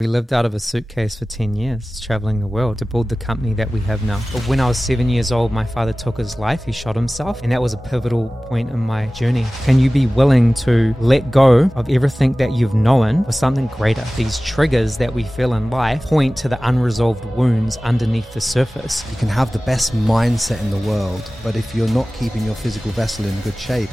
We lived out of a suitcase for 10 years, traveling the world to build the company that we have now. But when I was seven years old, my father took his life. He shot himself, and that was a pivotal point in my journey. Can you be willing to let go of everything that you've known for something greater? These triggers that we feel in life point to the unresolved wounds underneath the surface. You can have the best mindset in the world, but if you're not keeping your physical vessel in good shape,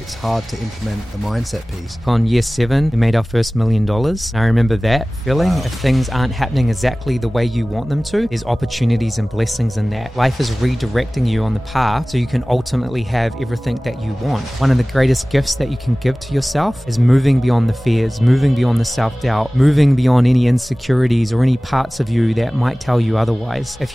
it's hard to implement the mindset piece. On year seven, we made our first million dollars. I remember that feeling. Wow. If things aren't happening exactly the way you want them to, there's opportunities and blessings in that. Life is redirecting you on the path so you can ultimately have everything that you want. One of the greatest gifts that you can give to yourself is moving beyond the fears, moving beyond the self doubt, moving beyond any insecurities or any parts of you that might tell you otherwise. If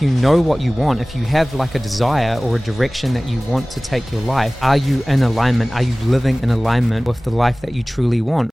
you know what you want, if you have like a desire or a direction that you want to take your life, are you in alignment? Are you living in alignment with the life that you truly want?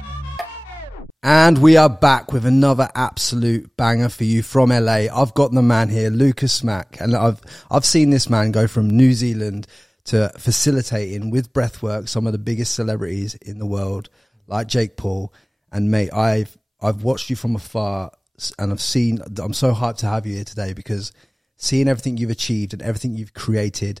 And we are back with another absolute banger for you from LA. I've got the man here, Lukis Mac, and I've I've seen this man go from New Zealand to facilitating with breathwork some of the biggest celebrities in the world, like Jake Paul. And mate, I've I've watched you from afar, and I've seen. I'm so hyped to have you here today because seeing everything you've achieved and everything you've created,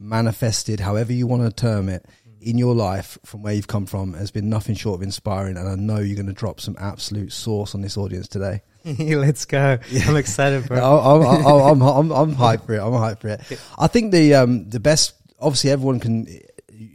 manifested, however you want to term it, in your life from where you've come from has been nothing short of inspiring. And I know you're going to drop some absolute sauce on this audience today. Let's go. I'm excited, bro. I'm, I'm, I'm, I'm, I'm hyped for it. I'm hyped for it. I think the um, the best, obviously, everyone can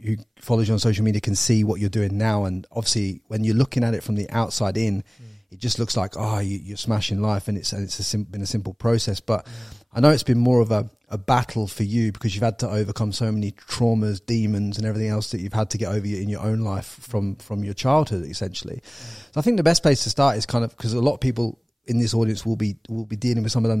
who follows you on social media can see what you're doing now, and obviously, when you're looking at it from the outside in, it just looks like oh, you, are smashing life, and it's and it's a sim- been a simple process. But I know it's been more of a, a battle for you because you've had to overcome so many traumas, demons, and everything else that you've had to get over in your own life from from your childhood, essentially. So I think the best place to start is kind of because a lot of people in this audience will be will be dealing with some of them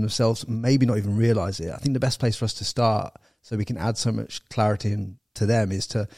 themselves, maybe not even realize it. I think the best place for us to start, so we can add so much clarity in, to them, is to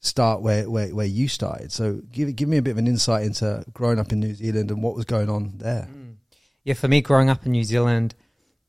start where, where where you started. So give give me a bit of an insight into growing up in New Zealand and what was going on there. Mm. Yeah, for me, growing up in New Zealand,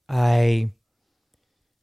I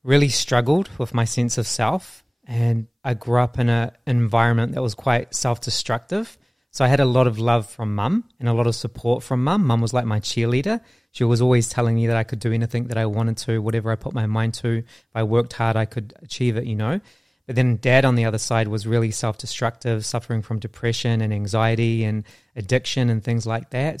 really struggled with my sense of self, and I grew up in an environment that was quite self destructive. So I had a lot of love from mum and a lot of support from mum. Mum was like my cheerleader. She was always telling me that I could do anything that I wanted to, whatever I put my mind to. If I worked hard, I could achieve it, you know. But then dad on the other side was really self destructive, suffering from depression and anxiety and addiction and things like that.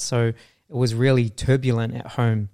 So it was really turbulent at home.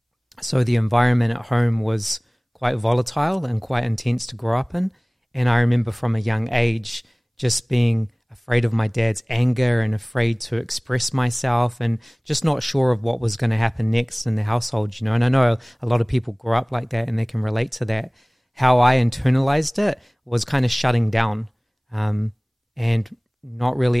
So the environment at home was quite volatile and quite intense to grow up in. And I remember from a young age just being afraid of my dad's anger and afraid to express myself and just not sure of what was going to happen next in the household, you know. And I know a lot of people grow up like that and they can relate to that. How I internalized it was kind of shutting down um, and not really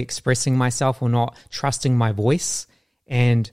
expressing myself or not trusting my voice. And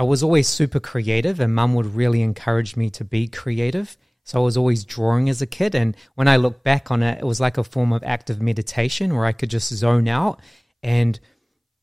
I was always super creative, and mum would really encourage me to be creative. So I was always drawing as a kid. And when I look back on it, it was like a form of active meditation where I could just zone out and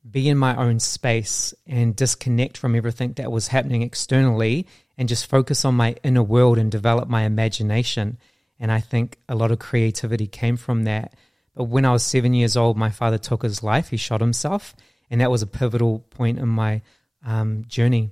be in my own space and disconnect from everything that was happening externally and just focus on my inner world and develop my imagination. And I think a lot of creativity came from that. But when I was seven years old, my father took his life. He shot himself. And that was a pivotal point in my um, journey.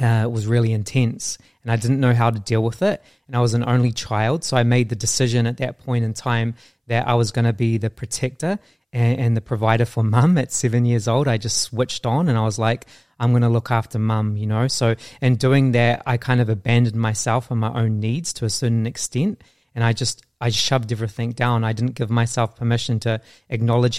Uh, was really intense, and I didn't know how to deal with it. And I was an only child, so I made the decision at that point in time that I was going to be the protector and, and, the provider for mum at seven years old. I just switched on, and I was like, I'm going to look after mum, you know. So in doing that, I kind of abandoned myself and my own needs to a certain extent, and I just I shoved everything down. I didn't give myself permission to acknowledge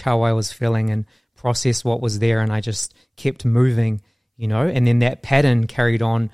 how I was feeling and process what was there, and I just kept moving you know, and then that pattern carried on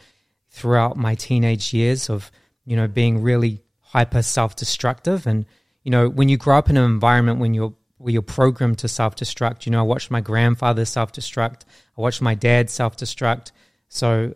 throughout my teenage years of, you know, being really hyper self destructive. And, you know, when you grow up in an environment when you're where you're programmed to self destruct, you know, I watched my grandfather self destruct, I watched my dad self destruct. So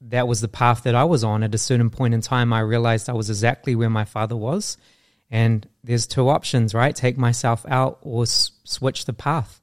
that was the path that I was on. At a certain point in time, I realized I was exactly where my father was. And there's two options, right? Take myself out or s- switch the path.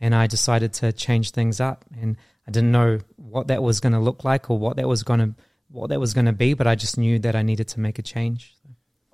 And I decided to change things up. And I didn't know what that was going to look like or what that was going to what that was going to be, but I just knew that I needed to make a change.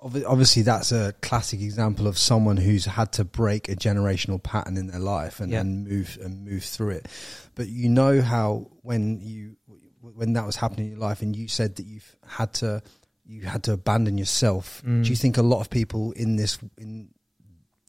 Obviously, that's a classic example of someone who's had to break a generational pattern in their life and, Yeah. and move and move through it. But you know how when you when that was happening in your life, and you said that you've had to you had to abandon yourself. Mm. Do you think a lot of people in this in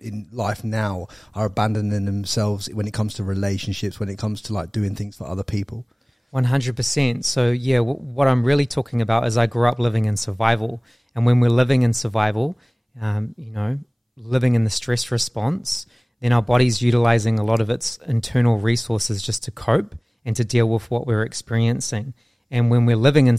in life now are abandoning themselves when it comes to relationships, when it comes to like doing things for other people? One hundred percent. So yeah, w- what I'm really talking about is I grew up living in survival, and when we're living in survival, um, you know, living in the stress response, then our body's utilizing a lot of its internal resources just to cope and to deal with what we're experiencing. And when we're living in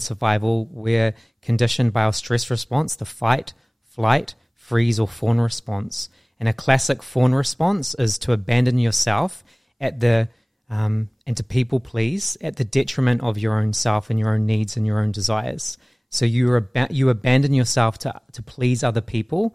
survival, we're conditioned by our stress response, the fight, flight, freeze, or fawn response. And a classic fawn response is to abandon yourself at the um, and to people please at the detriment of your own self and your own needs and your own desires. So you ab- you abandon yourself to to please other people,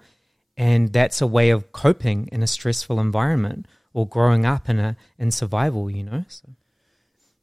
and that's a way of coping in a stressful environment or growing up in a in survival. You know. So.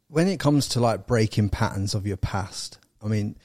when it comes to like breaking patterns of your past, I mean,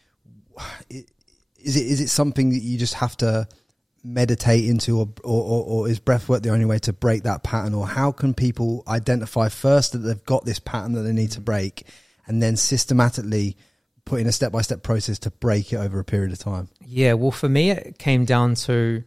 i- is it is it something that you just have to meditate into, or or, or, or is breathwork the only way to break that pattern, or how can people identify first that they've got this pattern that they need to mm. break, and then systematically put in a step by step process to break it over a period of time? Yeah, well, for me, it came down to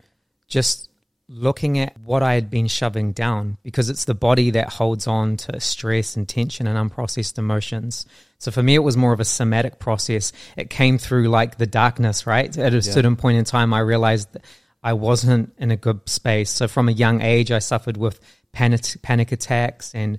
just looking at what I had been shoving down because it's the body that holds on to stress and tension and unprocessed emotions. So for me, it was more of a somatic process. It came through like the darkness, right? At a certain point in time, I realized that I wasn't in a good space. So from a young age, I suffered with panic, panic attacks and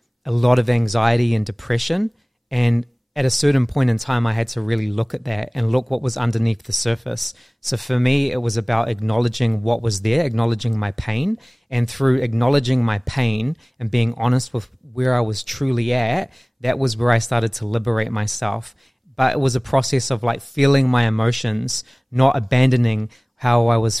a lot of anxiety and depression. And at a certain point in time, I had to really look at that and look what was underneath the surface. So for me, it was about acknowledging what was there, acknowledging my pain. And through acknowledging my pain and being honest with where I was truly at, that was where I started to liberate myself. But it was a process of like feeling my emotions, not abandoning how I was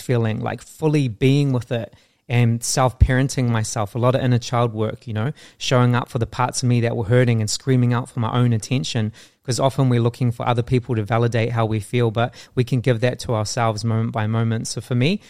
feeling, like fully being with it and self parenting myself, a lot of inner child work, you know, showing up for the parts of me that were hurting and screaming out for my own attention. Because often we're looking for other people to validate how we feel, but we can give that to ourselves moment by moment. So for me,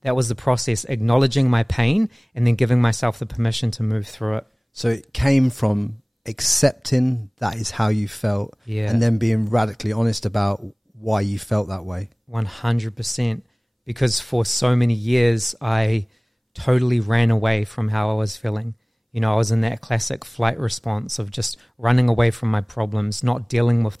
that was the process, acknowledging my pain and then giving myself the permission to move through it. So it came from accepting that is how you felt, Yeah. and then being radically honest about why you felt that way. 100%. Because for so many years, I totally ran away from how I was feeling. You know, I was in that classic flight response of just running away from my problems, not dealing with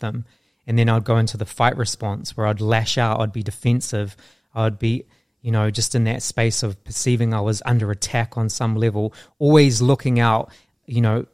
them. And then I'd go into the fight response where I'd lash out, I'd be defensive, I'd be, you know, just in that space of perceiving I was under attack on some level, always looking out, you know,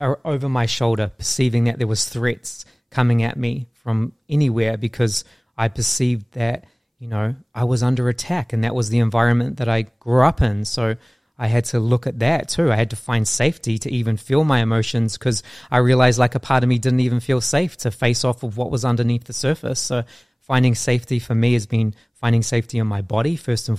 over my shoulder, perceiving that there was threats coming at me from anywhere because I perceived that you know I was under attack, and that was the environment that I grew up in. So I had to look at that too. I had to find safety to even feel my emotions because I realized like a part of me didn't even feel safe to face off of what was underneath the surface. So finding safety for me has been finding safety in my body first and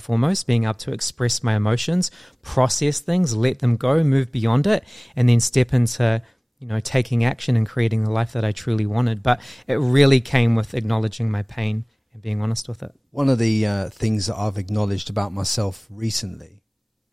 foremost, being able to express my emotions, process things, let them go, move beyond it, and then step into you know taking action and creating the life that I truly wanted. But it really came with acknowledging my pain and being honest with it. One of the uh, things that I've acknowledged about myself recently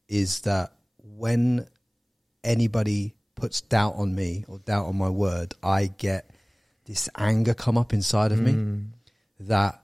is that when anybody puts doubt on me or doubt on my word, I get this anger come up inside of me that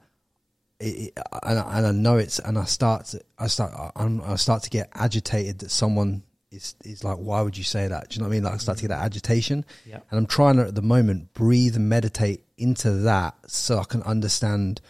it, it, and, I- and I know it's and I start to, I start I'm, I start to get agitated that someone is is like why would you say that do you know what I mean like I start to get that agitation Yeah. and I'm trying to at the moment breathe and meditate into that so I can understand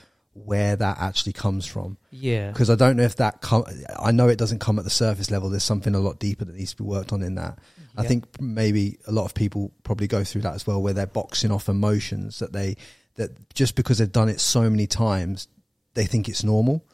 where that actually comes from Yeah. because I don't know if that com- I know it doesn't come at the surface level. There's something a lot deeper that needs to be worked on in that. I think maybe a lot of people probably go through that as well, where they're boxing off emotions that they that just because they've done it so many times, they think it's normal.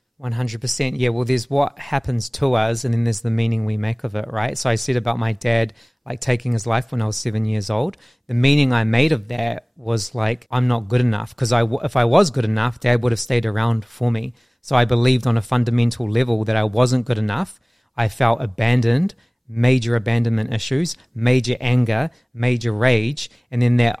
One hundred percent. Yeah. Well, there's what happens to us, and then there's the meaning we make of it, right? So I said about my dad like taking his life when I was seven years old. The meaning I made of that was like I'm not good enough because I if I was good enough, dad would have stayed around for me. So I believed on a fundamental level that I wasn't good enough. I felt abandoned major abandonment issues, major anger, major rage, and then that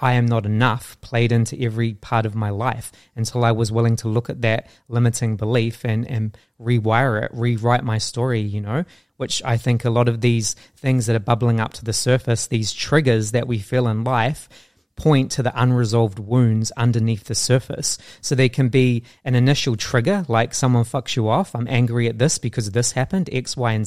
I am not enough played into every part of my life until I was willing to look at that limiting belief and, and rewire it, rewrite my story, you know, which I think a lot of these things that are bubbling up to the surface, these triggers that we feel in life, point to the unresolved wounds underneath the surface. So they can be an initial trigger, like someone fucks you off. I'm angry at this because this happened, X, Y, and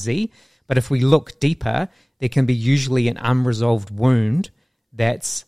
Z. But if we look deeper, there can be usually an unresolved wound that's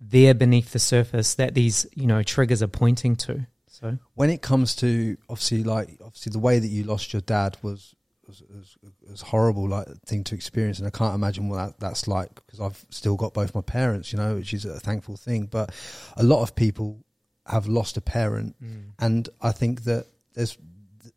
there beneath the surface that these, you know, triggers are pointing to. So when it comes to obviously like obviously the way that you lost your dad was was, was, was horrible like thing to experience and I can't imagine what that, that's like because I've still got both my parents you know which is a thankful thing but a lot of people have lost a parent mm. and I think that there's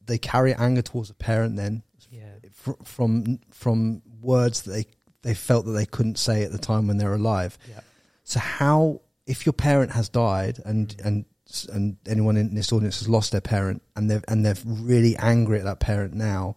they carry anger towards a parent then yeah. fr- from from words that they they felt that they couldn't say at the time when they're alive Yeah. so how if your parent has died and and and anyone in this audience has lost their parent and they're and they're really angry at that parent now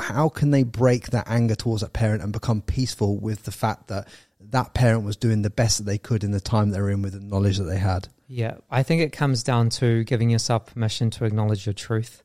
how, can they break that anger towards that parent and become peaceful with the fact that that parent was doing the best that they could in the time they were in with the knowledge that they had Yeah, I think it comes down to giving yourself permission to acknowledge your truth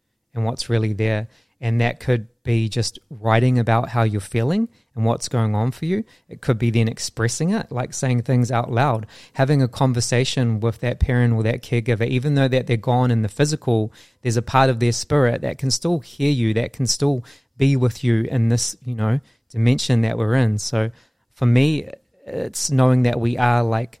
and what's really there. And that could be just writing about how you're feeling and what's going on for you. It could be then expressing it, like saying things out loud, having a conversation with that parent or that caregiver, even though that they're gone in the physical, there's a part of their spirit that can still hear you, that can still be with you in this, you know, dimension that we're in. So for me, it's knowing that we are like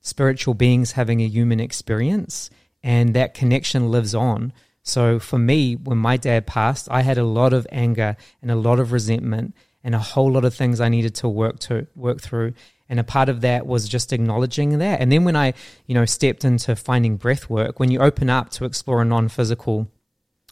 spiritual beings having a human experience and that connection lives on. So for me, when my dad passed, I had a lot of anger and a lot of resentment and a whole lot of things I needed to work to work through. And a part of that was just acknowledging that. And then when I, you know, stepped into finding breath work, when you open up to explore a non-physical,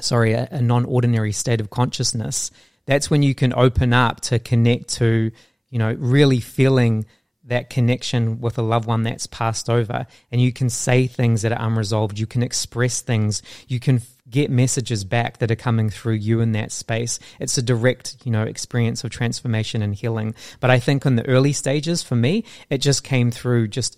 sorry, a, a non-ordinary state of consciousness, that's when you can open up to connect to, you know, really feeling that connection with a loved one that's passed over and you can say things that are unresolved you can express things you can get messages back that are coming through you in that space it's a direct you know experience of transformation and healing but i think in the early stages for me it just came through just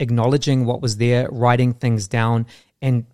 acknowledging what was there writing things down and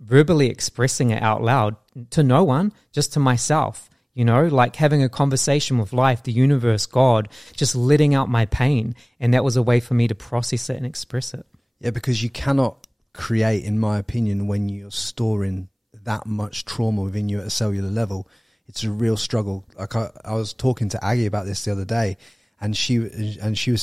verbally expressing it out loud to no one just to myself you know, like having a conversation with life, the universe, God, just letting out my pain. And that was a way for me to process it and express it. Yeah, because you cannot create, in my opinion, when you're storing that much trauma within you at a cellular level. It's a real struggle. Like I, I was talking to Aggie about this the other day, and she and she was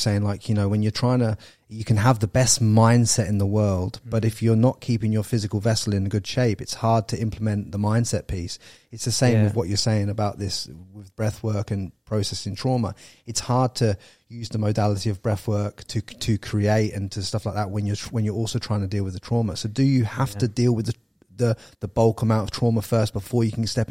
saying like you know when you're trying to you can have the best mindset in the world mm. but if you're not keeping your physical vessel in good shape it's hard to implement the mindset piece it's the same Yeah. with what you're saying about this with breath work and processing trauma it's hard to use the modality of breath work to to create and to stuff like that when you're when you're also trying to deal with the trauma so do you have Yeah. to deal with the the the bulk amount of trauma first before you can step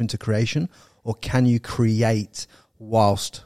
into creation or can you create whilst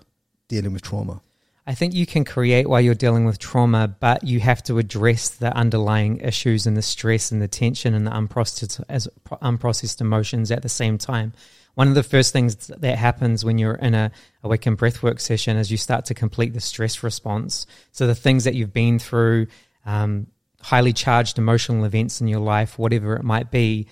dealing with trauma I think you can create while you're dealing with trauma, but you have to address the underlying issues and the stress and the tension and the unprocessed, as, unprocessed emotions at the same time. One of the first things that happens when you're in a awakened breathwork session is you start to complete the stress response. So the things that you've been through, um, highly charged emotional events in your life, whatever it might be,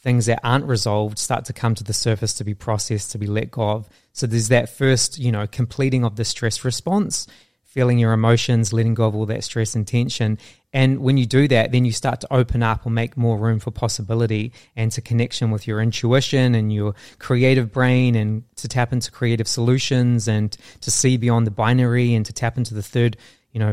things that aren't resolved start to come to the surface to be processed, to be let go of. So there's that first, you know, completing of the stress response, feeling your emotions, letting go of all that stress and tension. And when you do that, then you start to open up or make more room for possibility and to connection with your intuition and your creative brain and to tap into creative solutions and to see beyond the binary and to tap into the third, you know,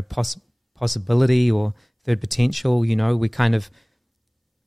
poss- possibility or third potential. You know, we kind of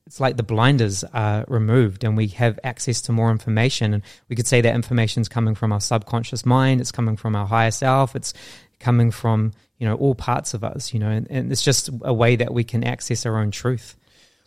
it's like the blinders are removed and we have access to more information and we could say that information is coming from our subconscious mind it's coming from our higher self it's coming from you know all parts of us you know and, and it's just a way that we can access our own truth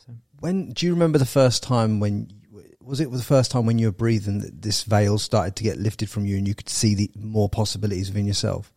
So. When do you remember the first time when was it the first time when you were breathing that this veil started to get lifted from you and you could see the more possibilities within yourself?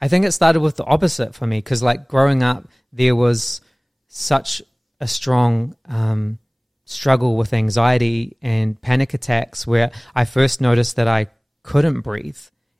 I think it started with the opposite for me because, like, growing up, there was such a strong um, struggle with anxiety and panic attacks where I first noticed that I couldn't breathe.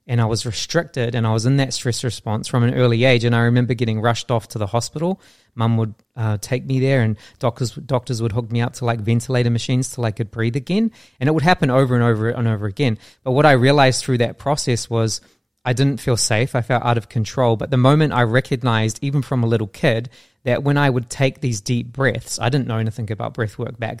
and I was restricted and I was in that stress response from an early age. And I remember getting rushed off to the hospital. Mum would uh, take me there, and doctors doctors would hook me up to like ventilator machines till I could breathe again. And it would happen over and over and over again. But what I realized through that process was I didn't feel safe. I felt out of control. But the moment I recognized, even from a little kid, that when I would take these deep breaths, I didn't know anything about breath work back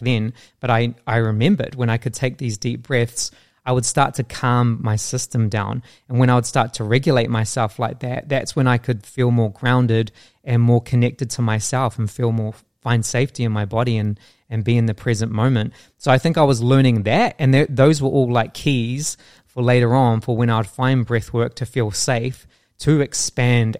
then, but I, I remembered when I could take these deep breaths, I would start to calm my system down. And when I would start to regulate myself like that, that's when I could feel more grounded and more connected to myself and feel more find safety in my body and and be in the present moment. So I think I was learning that, and th- those were all like keys for later on for when I'd find breath work to feel safe, to expand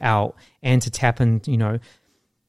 out, and to tap in, you know,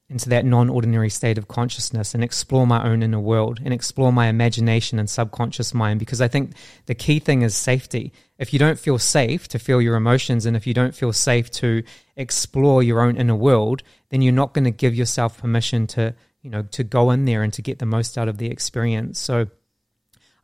into that non-ordinary state of consciousness and explore my own inner world and explore my imagination and subconscious mind because I think the key thing is safety. If you don't feel safe to feel your emotions and if you don't feel safe to explore your own inner world, then you're not going to give yourself permission to, you know, to go in there and to get the most out of the experience. So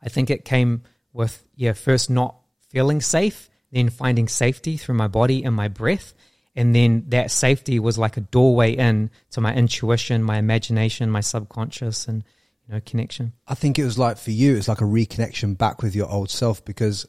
I think it came with yeah, first not feeling safe, then finding safety through my body and my breath and then that safety was like a doorway in to my intuition my imagination my subconscious and you know connection I think it was like for you, it's like a reconnection back with your old self because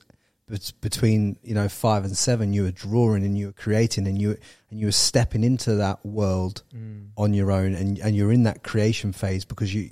between you know five and seven, you were drawing and you were creating and you and you were stepping into that world mm. on your own and and you're in that creation phase because you.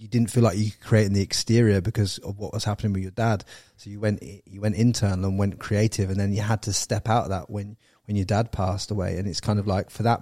You didn't feel like you could create in the exterior because of what was happening with your dad. So you went you went internal and went creative, and then you had to step out of that when when your dad passed away. And it's kind of like for that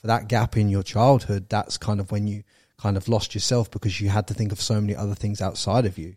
for that gap in your childhood, that's kind of when you kind of lost yourself because you had to think of so many other things outside of you.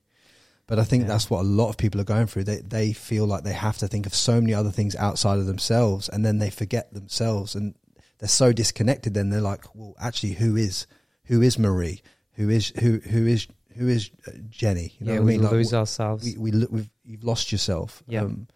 But I think Yeah. that's what a lot of people are going through. They they feel like they have to think of so many other things outside of themselves, and then they forget themselves, and they're so disconnected. Then they're like, well, actually, who is who is Marie? Who is who who is who is uh, Jenny? You know yeah what I we mean? Lose w- ourselves we, we lo- we've you've lost yourself. Yeah. Um,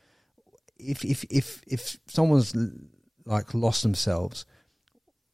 if if if if someone's like lost themselves,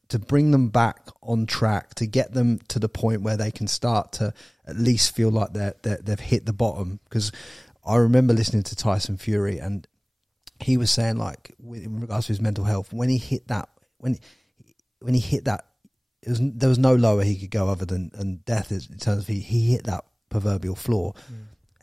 to bring them back on track, to get them to the point where they can start to at least feel like they're, they're they've hit the bottom. Because I remember listening to Tyson Fury, and he was saying like in regards to his mental health, when he hit that when when he hit that, was, there was no lower he could go other than and death is in terms of he, he hit that proverbial floor.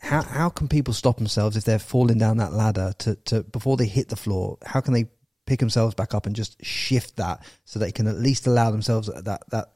How how can people stop themselves if they're falling down that ladder to, to before they hit the floor? How can they pick themselves back up and just shift that so they can at least allow themselves that that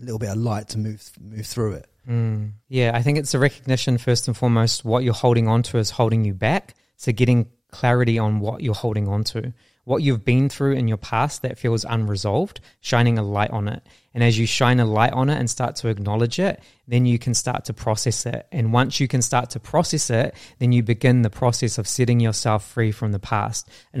little bit of light to move move through it? Mm. Yeah, I think it's a recognition first and foremost. What you're holding on to is holding you back. So getting clarity on what you're holding on to, what you've been through in your past that feels unresolved, shining a light on it. And as you shine a light on it and start to acknowledge it, then you can start to process it. And once you can start to process it, then you begin the process of setting yourself free from the past. It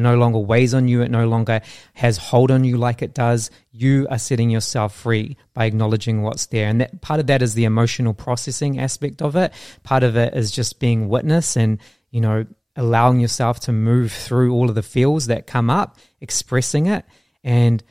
no longer weighs on you. It no longer has hold on you like it does. You are setting yourself free by acknowledging what's there. And that part of that is the emotional processing aspect of it. Part of it is just being witness and, you know, allowing yourself to move through all of the feels that come up, expressing it, and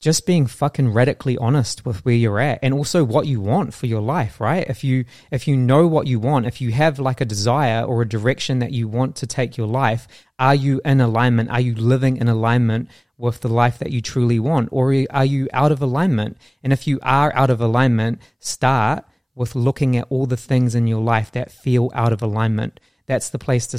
just being fucking radically honest with where you're at and also what you want for your life right? If you if you know what you want if you have like a desire or a direction that you want to take your life are you in alignment? Are you living in alignment with the life that you truly want? Or are you out of alignment? And if you are out of alignment start with looking at all the things in your life that feel out of alignment that's the place to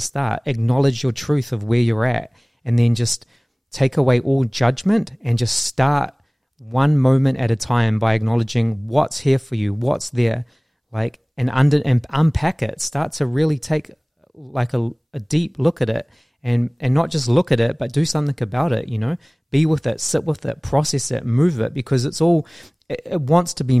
start acknowledge your truth of where you're at and then just take away all judgment and just start one moment at a time by acknowledging what's here for you, what's there, like and under and unpack it. Start to really take like a, a deep look at it and and not just look at it, but do something about it. You know, be with it, sit with it, process it, move it because it's all. It, wants to be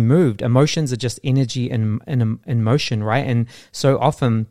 moved. Emotions are just energy in, in in motion, right? And so often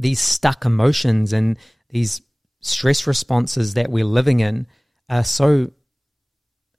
these stuck emotions and these stress responses that we're living in are so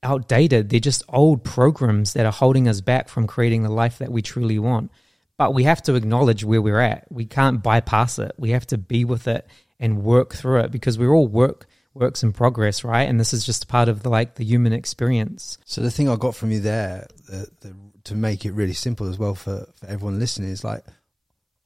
outdated. They're just old programs that are holding us back from creating the life that we truly want. But we have to acknowledge where we're at. We can't bypass it. We have to be with it and work through it because we're all work works in progress, right? And this is just part of the like the human experience. So the thing I got from you there, the, the, to make it really simple as well for, for everyone listening, is like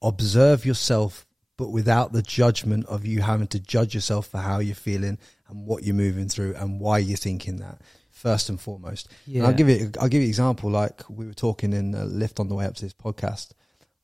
observe yourself but without the judgment of you having to judge yourself for how you're feeling and what you're moving through and why you're thinking that first and foremost. Yeah. And I'll give you I'll give you an example. Like we were talking in a lift on the way up to this podcast.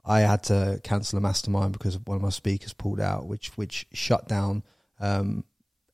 I had to cancel a mastermind because one of my speakers pulled out, which which shut down um,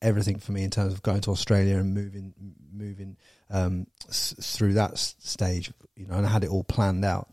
everything for me in terms of going to Australia and moving moving um, s- through that s- stage. You know, and I had it all planned out.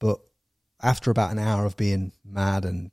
But after about an hour of being mad and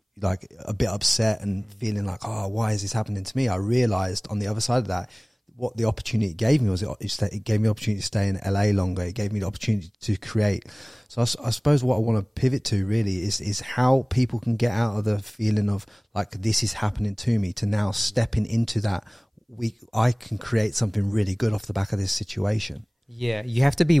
like a bit upset and feeling like, oh, why is this happening to me? I realized on the other side of that, what the opportunity it gave me was it, it gave me the opportunity to stay in LA longer. It gave me the opportunity to create. So I suppose what I want to pivot to really is is how people can get out of the feeling of like this is happening to me to now stepping into that. We I can create something really good off the back of this situation. Yeah, you have to be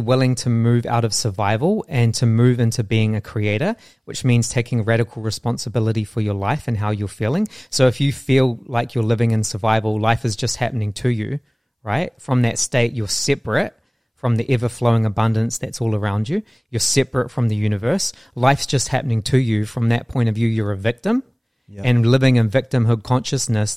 willing to move out of survival and to move into being a creator, which means taking radical responsibility for your life and how you're feeling. So if you feel like you're living in survival, life is just happening to you, right? From that state, you're separate from the ever flowing abundance that's all around you. You're separate from the universe. Life's just happening to you. From that point of view, you're a victim. Yeah. And living in victimhood consciousness,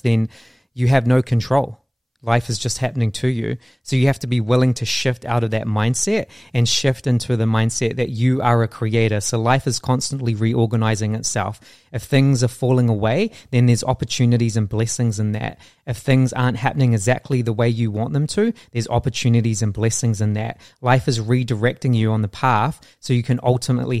then you have no control. Life is just happening to you. So you have to be willing to shift out of that mindset and shift into the mindset that you are a creator. So life is constantly reorganizing itself. If things are falling away, then there's opportunities and blessings in that. If things aren't happening exactly the way you want them to, there's opportunities and blessings in that. Life is redirecting you on the path so you can ultimately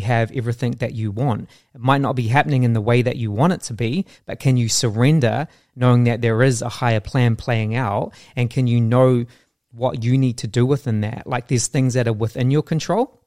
have everything that you want. It might not be happening in the way that you want it to be, but can you surrender knowing that there is a higher plan playing out? And can you know what you need to do within that? Like there's things that are within your control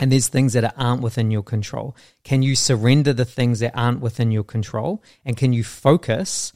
and there's things that aren't within your control. Can you surrender the things that aren't within your control? And can you focus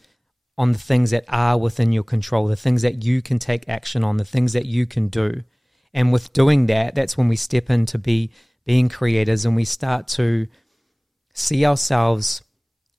on the things that are within your control, the things that you can take action on, the things that you can do? And with doing that, that's when we step into be being creators and we start to see ourselves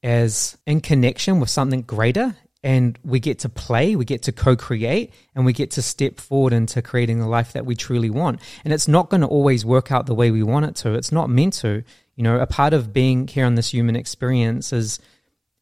as in connection with something greater and we get to play, we get to co create, and we get to step forward into creating the life that we truly want. And it's not going to always work out the way we want it to. It's not meant to. You know, a part of being here on this human experience is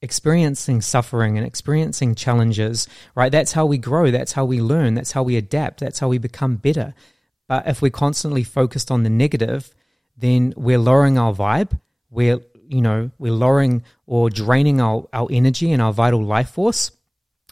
experiencing suffering and experiencing challenges, right? That's how we grow. That's how we learn. That's how we adapt. That's how we become better. But if we're constantly focused on the negative, then we're lowering our vibe. We're you know we're lowering or draining our, our energy and our vital life force.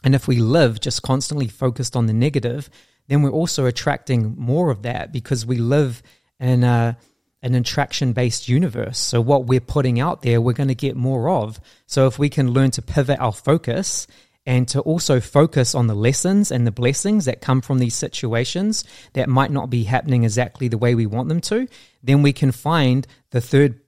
And if we live just constantly focused on the negative then we're also attracting more of that because we live in a, an attraction based universe. So what we're putting out there we're going to get more of. So if we can learn to pivot our focus and to also focus on the lessons and the blessings that come from these situations that might not be happening exactly the way we want them to, then we can find the third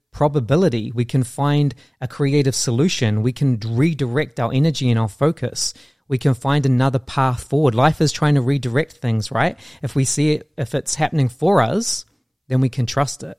probability. We can find a creative solution. We can redirect our energy and our focus. We can find another path forward. Life is trying to redirect things, right? If we see it, if it's happening for us, then we can trust it.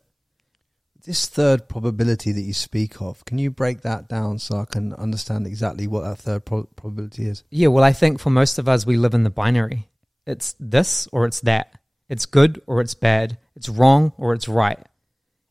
This third probability that you speak of, can you break that down so I can understand exactly what that third pro- probability is? Yeah, well, I think for most of us, we live in the binary. It's this or it's that. It's good or it's bad. It's wrong or it's right.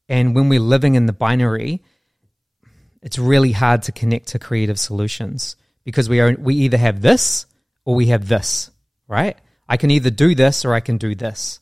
And when we're living in the binary, it's really hard to connect to creative solutions because we are we either have this or we have this, right? I can either do this or I can do this.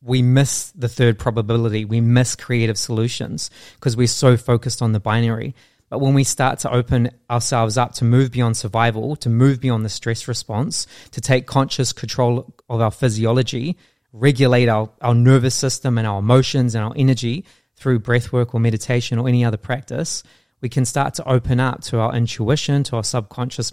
We miss the third probability. We miss creative solutions because we're so focused on the binary. But when we start to open ourselves up to move beyond survival, to move beyond the stress response, to take conscious control of our physiology, regulate our, our nervous system and our emotions and our energy through breath work or meditation or any other practice, we can start to open up to our intuition, to our subconscious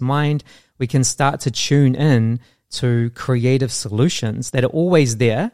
mind. We can start to tune in to creative solutions that are always there,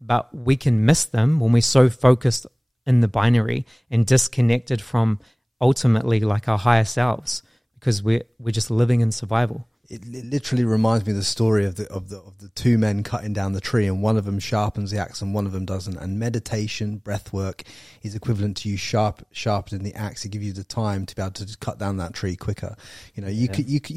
but we can miss them when we're so focused in the binary and disconnected from ultimately like our higher selves because we're we're just living in survival. It, it literally reminds me of the story of the of the of the two men cutting down the tree, and one of them sharpens the axe and one of them doesn't. And meditation, breath work, is equivalent to you sharp sharpening the axe to give you the time to be able to just cut down that tree quicker. You know, you Yeah. could you could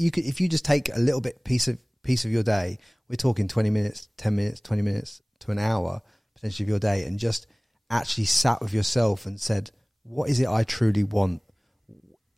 you could if you just take a little bit piece of piece of your day. We're talking twenty minutes, ten minutes, twenty minutes to an hour potentially of your day, and just actually sat with yourself and said, "What is it I truly want?"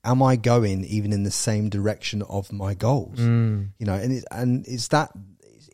Am I going even in the same direction of my goals? Mm. You know, and it, and it's that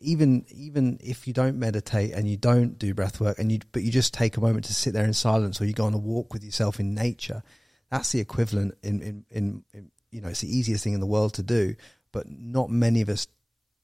even even if you don't meditate and you don't do breath work and you but you just take a moment to sit there in silence or you go on a walk with yourself in nature, that's the equivalent in in, in, in you know it's the easiest thing in the world to do, but not many of us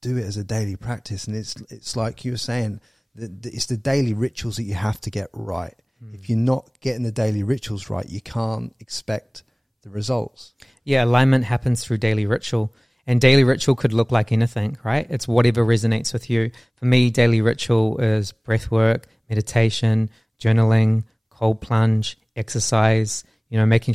do it as a daily practice. And it's it's like you were saying, the, the, it's the daily rituals that you have to get right. Mm. If you're not getting the daily rituals right, you can't expect the results. Yeah, alignment happens through daily ritual. And daily ritual could look like anything, right? It's whatever resonates with you. For me, daily ritual is breath work, meditation, journaling, cold plunge, exercise, you know, making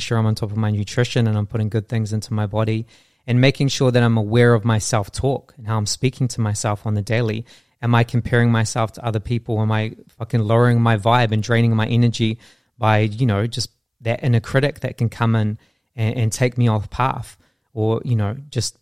sure I'm on top of my nutrition and I'm putting good things into my body and making sure that I'm aware of my self talk and how I'm speaking to myself on the daily. Am I comparing myself to other people? Am I fucking lowering my vibe and draining my energy by, you know, just that inner critic that can come in and, and take me off path or, you know, just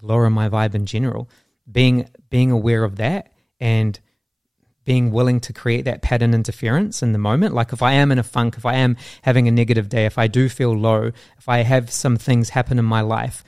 lower my vibe in general. Being being aware of that and being willing to create that pattern interference in the moment. Like if I am in a funk, if I am having a negative day, if I do feel low, if I have some things happen in my life,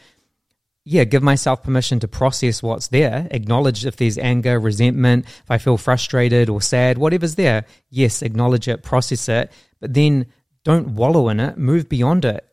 yeah, give myself permission to process what's there, acknowledge if there's anger, resentment, if I feel frustrated or sad, whatever's there. Yes, acknowledge it, process it, but then don't wallow in it, move beyond it.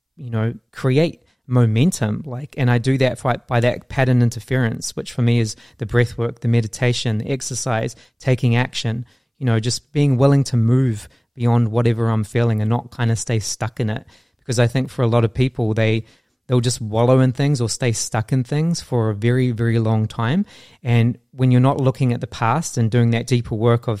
You know, create momentum like and i do that by, by that pattern interference which for me is the breath work the meditation the exercise taking action you know just being willing to move beyond whatever i'm feeling and not kind of stay stuck in it. Because i think for a lot of people they they'll just wallow in things or stay stuck in things for a very very long time. And when you're not looking at the past and doing that deeper work of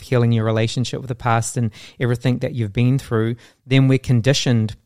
healing your relationship with the past and everything that you've been through then we're conditioned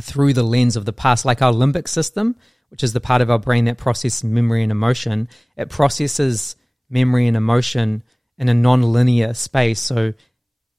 through the lens of the past, like our limbic system, which is the part of our brain that processes memory and emotion. It processes memory and emotion in a non-linear space. So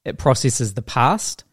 it processes the past,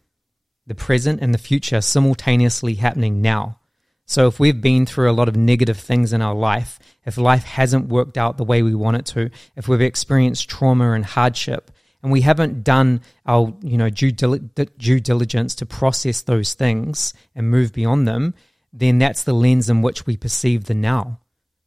the present, and the future simultaneously happening now. So if we've been through a lot of negative things in our life, if life hasn't worked out the way we want it to, if we've experienced trauma and hardship, and we haven't done our you know due, due diligence to process those things and move beyond them, then that's the lens in which we perceive the now.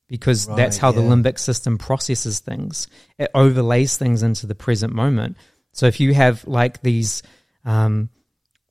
Because right, that's how yeah. the limbic system processes things. It overlays things into the present moment. So if you have like these, um,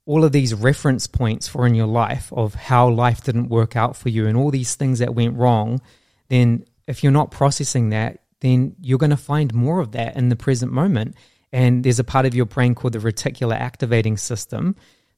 all of these reference points for in your life of how life didn't work out for you and all these things that went wrong, then if you're not processing that, then you're going to find more of that in the present moment. And there's a part of your brain called the reticular activating system,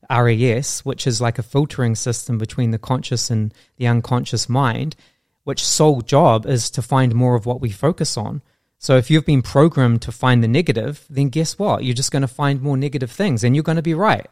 RAS, which is like a filtering system between the conscious and the unconscious mind, which sole job is to find more of what we focus on. So if you've been programmed to find the negative, then guess what? You're just going to find more negative things and you're going to be right.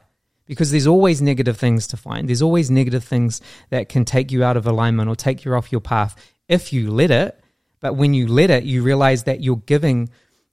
Because there's always negative things to find. There's always negative things that can take you out of alignment or take you off your path if you let it. But when you let it, you realize that you're giving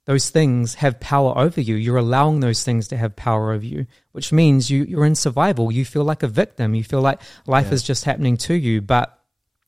those things have power over you. You're allowing those things to have power over you, which means you, you're in survival. You feel like a victim. You feel like life yeah. is just happening to you, but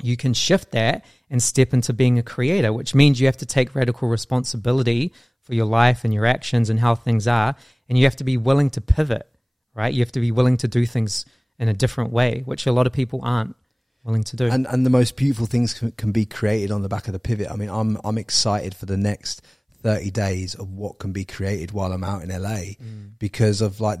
you can shift that and step into being a creator, which means you have to take radical responsibility for your life and your actions and how things are. And you have to be willing to pivot, right? You have to be willing to do things in a different way, which a lot of people aren't willing to do. And, and the most beautiful things can, can be created on the back of the pivot. I mean, I'm, I'm excited for the next 30 days of what can be created while I'm out in LA mm. because of like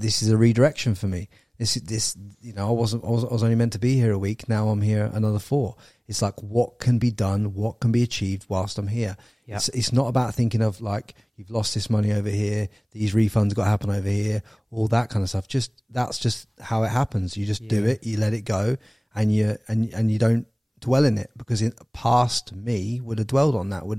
this is a redirection for me. This is this you know I wasn't I was, I was only meant to be here a week. Now I'm here another four. It's like what can be done, what can be achieved whilst I'm here. Yep. It's it's not about thinking of like you've lost this money over here, these refunds got to happen over here, all that kind of stuff. Just that's just how it happens. You just yeah. do it, you let it go, and you and and you don't dwell in it because in past me would have dwelled on that, would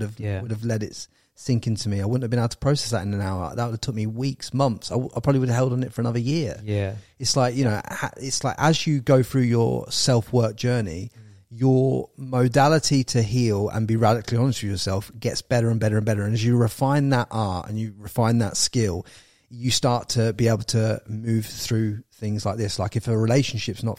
have yeah. would have let it sink into me. I wouldn't have been able to process that in an hour. That would have took me weeks, months. I, probably would have held on it for another year. Yeah. It's like, you know, it's like as you go through your self work journey, mm. your modality to heal and be radically honest with yourself gets better and better and better. And as you refine that art and you refine that skill, you start to be able to move through things like this. Like if a relationship's not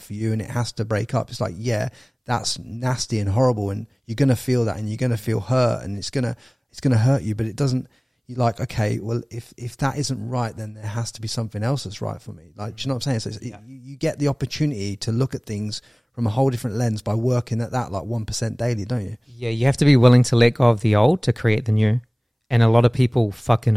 for you and it has to break up, it's like, yeah, that's nasty and horrible. And you're going to feel that and you're going to feel hurt and it's going to, it's going to hurt you, but it doesn't. You're like, okay, well, if if that isn't right, then there has to be something else that's right for me. Like, do you know what I'm saying? So yeah. you, you get the opportunity to look at things from a whole different lens by working at that like 1% daily, don't you? Yeah, you have to be willing to let go of the old to create the new. And a lot of people fucking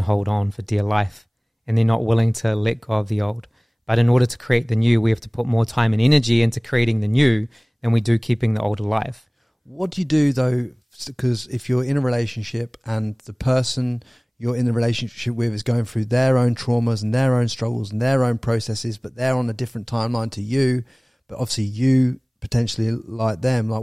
hold on for dear life and they're not willing to let go of the old. But in order to create the new, we have to put more time and energy into creating the new than we do keeping the old alive. What do you do though? Because if you're in a relationship and the person you're in the relationship with is going through their own traumas and their own struggles and their own processes, but they're on a different timeline to you, but obviously you potentially like them. Like,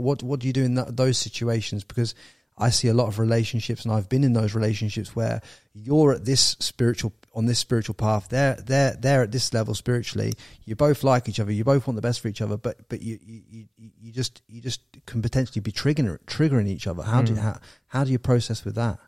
what what do you do in that, those situations? Because I see a lot of relationships, and I've been in those relationships where you're at this spiritual on this spiritual path. They're they're they're at this level spiritually. You both like each other. You both want the best for each other, but but you you, you just you just can potentially be triggering triggering each other. How mm. do you, how how do you process with that?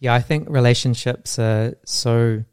Yeah, I think relationships are so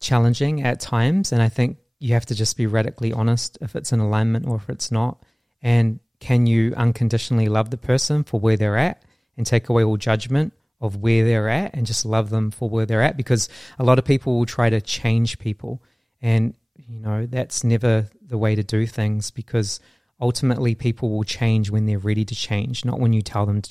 challenging at times, and I think you have to just be radically honest if it's in alignment or if it's not. And can you unconditionally love the person for where they're at and take away all judgment of where they're at and just love them for where they're at? Because a lot of people will try to change people, and you know that's never the way to do things because ultimately people will change when they're ready to change, not when you tell them to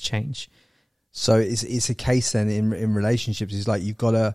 change. So it's it's a case then in in relationships. It's like you've got to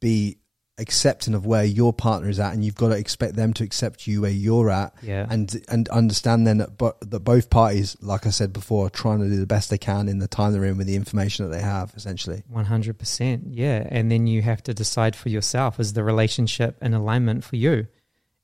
be accepting of where your partner is at, and you've got to expect them to accept you where you're at, yeah. and and understand then that, but, that both parties, like I said before, are trying to do the best they can in the time they're in with the information that they have, essentially. One hundred percent, yeah. And then you have to decide for yourself: is the relationship in alignment for you?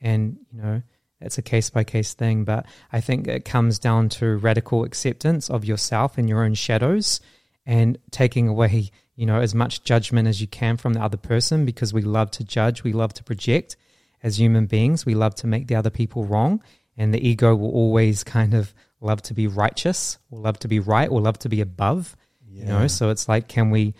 And you know it's a case by case thing, but I think it comes down to radical acceptance of yourself and your own shadows and taking away, you know, as much judgment as you can from the other person because we love to judge, we love to project as human beings, we love to make the other people wrong. And the ego will always kind of love to be righteous or love to be right or love to be above. Yeah. You know, so it's like, can we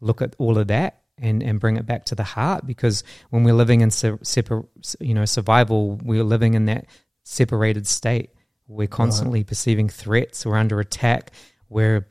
look at all of that and, and bring it back to the heart? Because when we're living in separ- you know, survival, we're living in that separated state. We're constantly right. perceiving threats. We're under attack. We're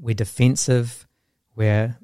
we're defensive, we're,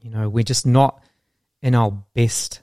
you know, we're just not in our best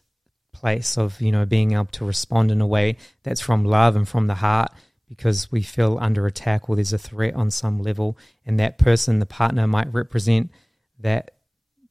place of, you know, being able to respond in a way that's from love and from the heart because we feel under attack or there's a threat on some level. And that person, the partner, might represent that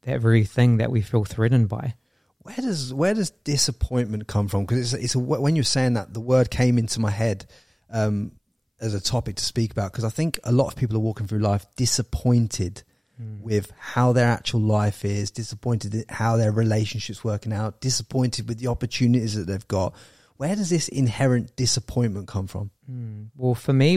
that very thing that we feel threatened by. Where does where does disappointment come from? Because it's, it's a, when you're saying that, the word came into my head. Um, as a topic to speak about because I think a lot of people are walking through life disappointed mm. with how their actual life is, disappointed at how their relationships working out, disappointed with the opportunities that they've got. Where does this inherent disappointment come from? Mm. Well, for me,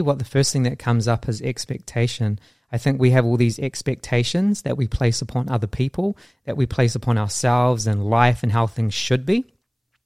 what the first thing that comes up is expectation. I think we have all these expectations that we place upon other people, that we place upon ourselves and life and how things should be.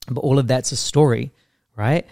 But all of that's a story, right?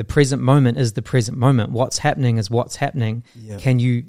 the present moment is the present moment. What's happening is what's happening. Yeah. Can you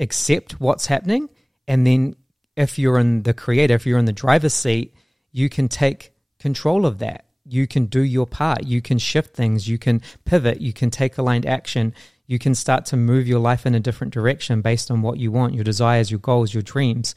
accept what's happening? And then if you're in the creator, if you're in the driver's seat, you can take control of that. You can do your part. You can shift things. You can pivot. You can take aligned action. You can start to move your life in a different direction based on what you want, your desires, your goals, your dreams.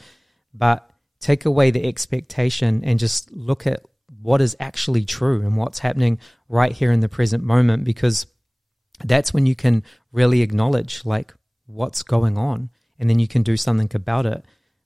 But take away the expectation and just look at what is actually true and what's happening right here in the present moment because that's when you can really acknowledge like what's going on and then you can do something about it.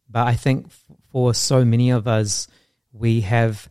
But i think for so many of us we have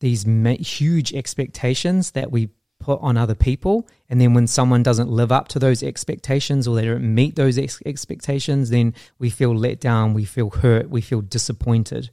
these huge expectations that we put on other people. And then when someone doesn't live up to those expectations or they don't meet those ex- expectations then we feel let down we feel hurt we feel disappointed.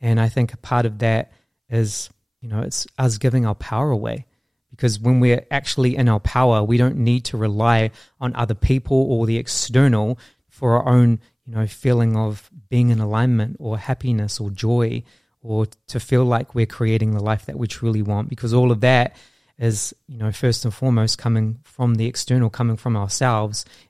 And i think a part of that is, you know, it's us giving our power away. Because when we're actually in our power, we don't need to rely on other people or the external for our own, you know, feeling of being in alignment or happiness or joy or to feel like we're creating the life that we truly want. Because all of that is, you know, first and foremost coming from the external, coming from ourselves,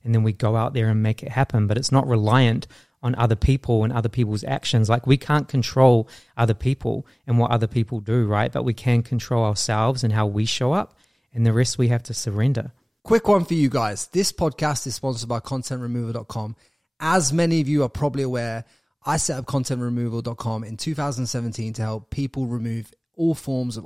and then we go out there and make it happen. But it's not reliant on other people and other people's actions. Like we can't control other people and what other people do, right? But we can control ourselves and how we show up, and the rest we have to surrender. Quick one for you guys. This podcast is sponsored by contentremoval.com. As many of you are probably aware, I set up contentremoval.com in 2017 to help people remove all forms of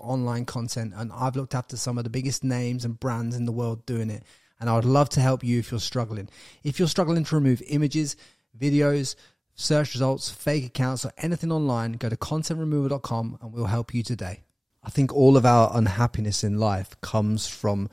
online content, and I've looked after some of the biggest names and brands in the world doing it. And I would love to help you if you're struggling. If you're struggling to remove images, videos, search results, fake accounts, or anything online, go to contentremoval.com and we'll help you today. I think all of our unhappiness in life comes from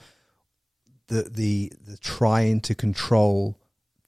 the the the trying to control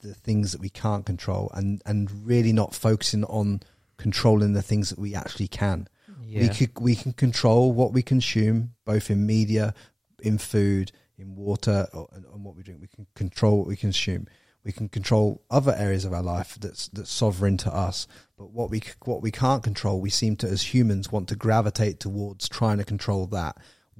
the things that we can't control and and really not focusing on controlling the things that we actually can. Yeah. We could, we can control what we consume, both in media, in food, in water, or, and, and what we drink. We can control what we consume. We can control other areas of our life that's that's sovereign to us. But what we what we can't control, we seem to as humans want to gravitate towards trying to control that.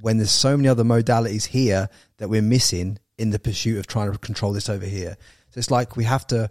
When there's so many other modalities here that we're missing in the pursuit of trying to control this over here. So it's like we have to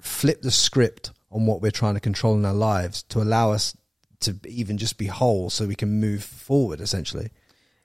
flip the script on what we're trying to control in our lives to allow us to even just be whole so we can move forward essentially.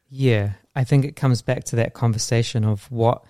Yeah, I think it comes back to that conversation of what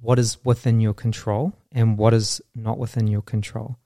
what is within your control and what is not within your control.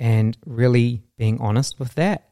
And really being honest with that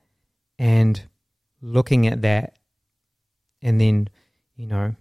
and looking at that and then, you know,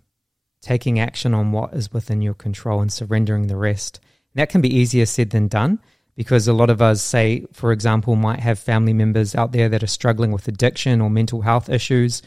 taking action on what is within your control and surrendering the rest. And that can be easier said than done because a lot of us say, for example, might have family members out there that are struggling with addiction or mental health issues.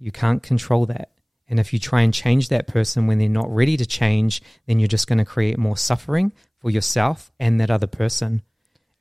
You can't control that. And if you try and change that person when they're not ready to change, then you're just going to create more suffering for yourself and that other person.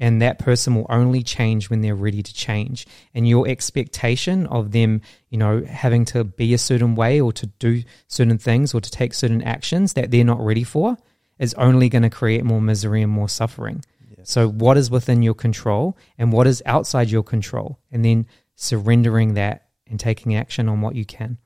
And that person will only change when they're ready to change. And your expectation of them, you know, having to be a certain way or to do certain things or to take certain actions that they're not ready for is only going to create more misery and more suffering. So, what is within your control and what is outside your control? And then surrendering that and taking action on what you can.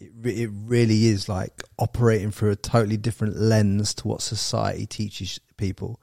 It, it really is like operating through a totally different lens to what society teaches people.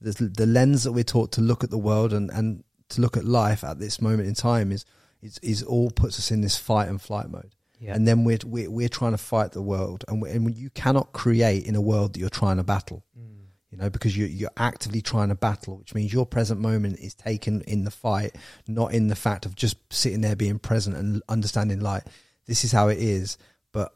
The, the lens that we're taught to look at the world and, and to look at life at this moment in time is, is, is all puts us in this fight and flight mode. Yeah. And then we're, we're, we're trying to fight the world. And, and you cannot create in a world that you're trying to battle. Mm. you know, because you're, you're actively trying to battle, which means your present moment is taken in the fight, not in the fact of just sitting there being present and understanding, like, this is how it is, but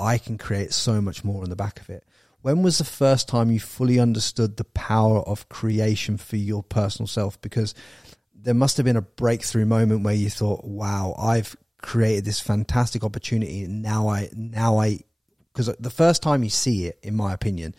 I can create so much more on the back of it. When was the first time you fully understood the power of creation for your personal self? Because there must have been a breakthrough moment where you thought, wow, I've created this fantastic opportunity. And now I, now I, because the first time you see it, in my opinion,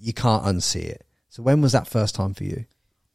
you can't unsee it. So when was that first time for you?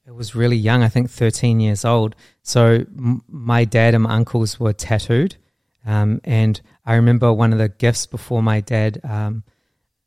It was really young, I think 13 years old. So m- my dad and my uncles were tattooed. Um, and I remember one of the gifts before my dad um,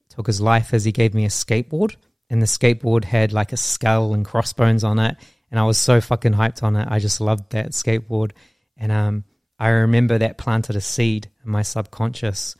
took his life is he gave me a skateboard. And the skateboard had like a skull and crossbones on it. And I was so fucking hyped on it. I just loved that skateboard. And um, I remember that planted a seed in my subconscious.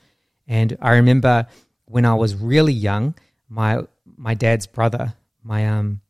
And I remember when I was really young, my my dad's brother, my um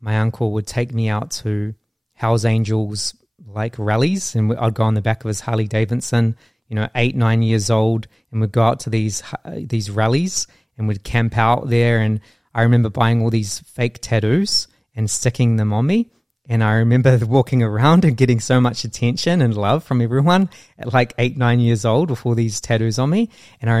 my uncle would take me out to Hell's Angels like rallies, and I'd go on the back of his Harley Davidson, you know, eight nine years old, and we'd go out to these these rallies, and we'd camp out there. And I remember buying all these fake tattoos and sticking them on me. And I remember walking around and getting so much attention and love from everyone at like eight, nine years old with all these tattoos on me. And I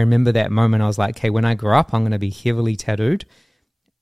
remember that moment. I was like, okay, when I grow up, I'm going to be heavily tattooed.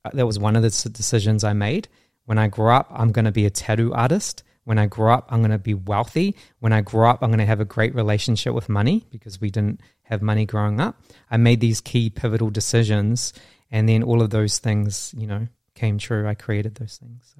Uh, That was one of the decisions I made. When I grow up, I'm going to be a tattoo artist. When I grow up, I'm going to be wealthy. When I grow up, I'm going to have a great relationship with money because we didn't have money growing up. I made these key pivotal decisions. And then all of those things, you know, came true. I created those things.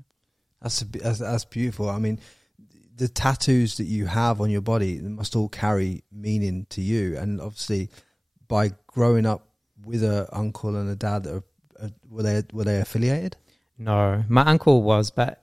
That's, a, that's that's beautiful. I mean, the tattoos that you have on your body must all carry meaning to you, and obviously, by growing up with a uncle and a dad that are, uh, were they were they affiliated? No, my uncle was, but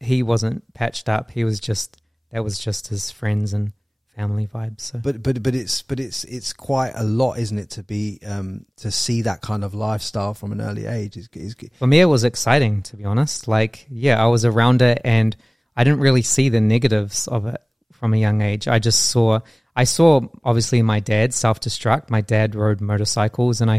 he wasn't patched up. He was just that was just his friends and family vibes. So But but but it's but it's it's quite a lot, isn't it, to be um to see that kind of lifestyle from an early age? Is is for me, it was exciting to be honest. Like, yeah, I was around it, and I didn't really see the negatives of it from a young age. I just saw. I saw obviously my dad self destruct. My dad rode motorcycles, and I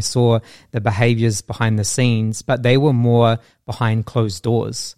saw the behaviors behind the scenes, but they were more behind closed doors.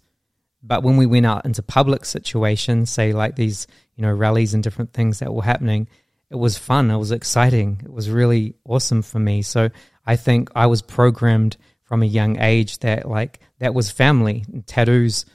But when we went out into public situations, say like these, you know, rallies and different things that were happening, it was fun. It was exciting. It was really awesome for me. So I think I was programmed from a young age that like that was family. Tattoos,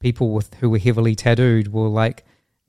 people with who were heavily tattooed were like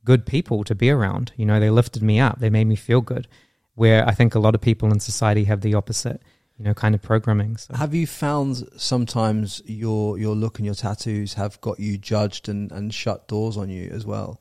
good people to be around. You know, they lifted me up. They made me feel good. Where I think a lot of people in society have the opposite, you know, kind of programming. So. Have you found sometimes your your look and your tattoos have got you judged and, and shut doors on you as well?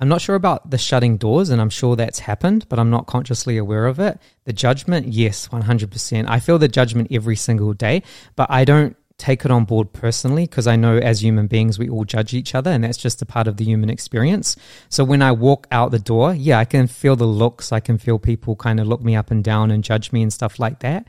I'm not sure about the shutting doors, and I'm sure that's happened, but I'm not consciously aware of it. The judgment, yes, 100%. I feel the judgment every single day, but I don't take it on board personally because I know as human beings we all judge each other and that's just a part of the human experience. So when I walk out the door, yeah, I can feel the looks, I can feel people kind of look me up and down and judge me and stuff like that.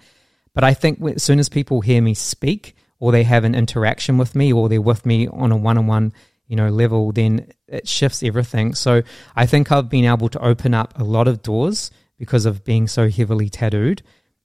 But I think as soon as people hear me speak or they have an interaction with me or they're with me on a one-on-one you know level then it shifts everything. So i think i've been able to open up a lot of doors because of being so heavily tattooed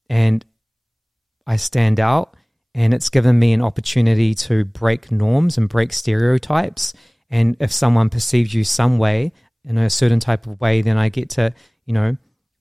and i stand out and it's given me an opportunity to break norms and break stereotypes. And if someone perceives you some way in a certain type of way then i get to you know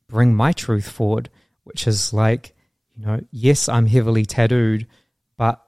bring my truth forward which is like you know yes i'm heavily tattooed but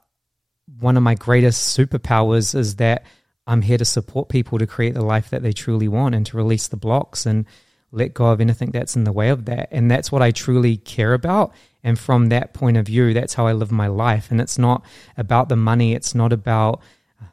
one of my greatest superpowers is that I'm here to support people to create the life that they truly want and to release the blocks and let go of anything that's in the way of that. And that's what I truly care about. And from that point of view, that's how I live my life. And it's not about the money, it's not about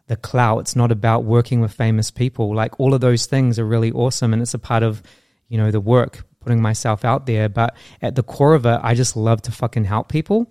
the clout, it's not about working with famous people. Like all of those things are really awesome and it's a part of, you know, the work, putting myself out there. But at the core of it, I just love to fucking help people.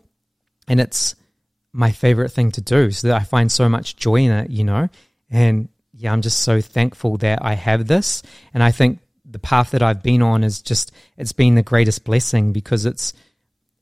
And it's my favorite thing to do. So that I find so much joy in it, you know? And yeah, I'm just so thankful that I have this. And I think the path that I've been on is just it's been the greatest blessing because it's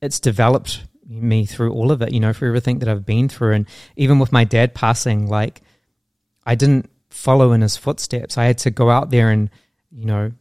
it's developed me through all of it, you know, for everything that I've been through. And even with my dad passing, like I didn't follow in his footsteps. I had to go out there and, you know,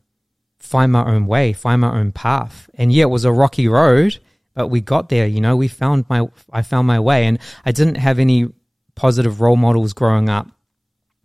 find my own way, find my own path. And yeah, it was a rocky road, but we got there, you know, we found my I found my way and I didn't have any positive role models growing up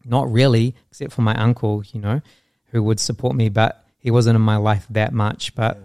not really, except for my uncle, you know, who would support me, but he wasn't in my life that much. But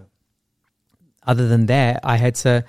other than that, I had to,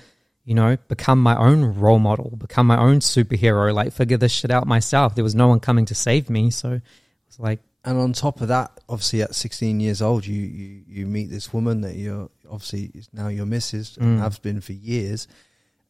you know, become my own role model, become my own superhero, like figure this shit out myself. There was no one coming to save me. So it was like. And on top of that, obviously at 16 years old, you, you, you meet this woman that you're obviously is now your missus and mm. has been for years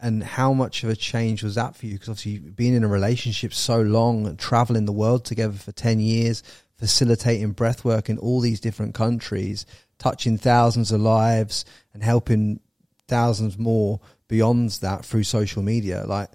and how much of a change was that for you? Because obviously, being in a relationship so long and traveling the world together for 10 years, facilitating breathwork in all these different countries, touching thousands of lives and helping thousands more beyond that through social media. Like,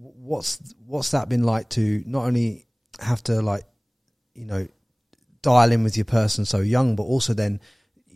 what's what's that been like to not only have to like, you know, dial in with your person so young, but also then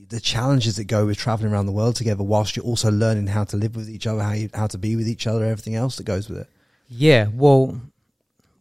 the challenges that go with traveling around the world together whilst you're also learning how to live with each other, how you, how to be with each other, everything else that goes with it. Yeah, well,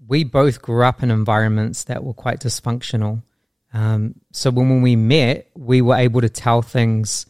we both grew up in environments that were quite dysfunctional. Um, so when, when we met, we were able to tell things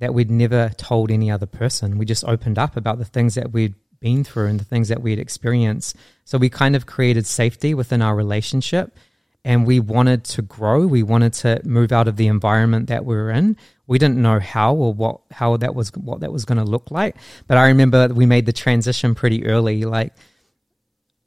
that we'd never told any other person. We just opened up about the things that we'd been through and the things that we'd experienced. So we kind of created safety within our relationship and we wanted to grow. We wanted to move out of the environment that we were in. We didn't know how or what how that was what that was going to look like. But I remember we made the transition pretty early. Like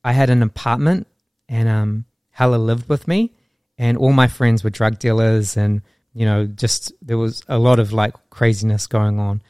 I had an apartment, and um, Hella lived with me, and all my friends were drug dealers, and you know, just there was a lot of like craziness going on.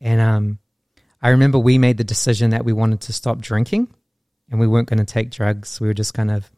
And um, I remember we made the decision that we wanted to stop drinking, and we weren't going to take drugs. We were just kind of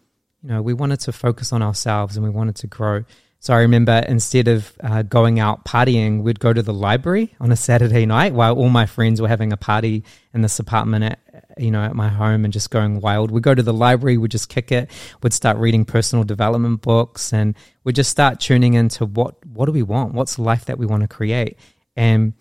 you know, we wanted to focus on ourselves and we wanted to grow. So I remember instead of uh, going out partying, we'd go to the library on a Saturday night while all my friends were having a party in this apartment at, you know, at my home and just going wild. We'd go to the library, we'd just kick it, we'd start reading personal development books and we'd just start tuning into what, what do we want? What's life that we want to create? And,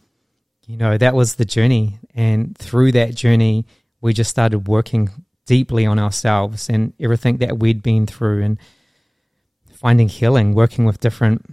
you know, that was the journey. And through that journey, we just started working deeply on ourselves and everything that we'd been through and finding healing, working with different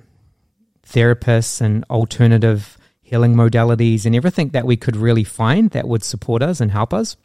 therapists and alternative healing modalities and everything that we could really find that would support us and help us.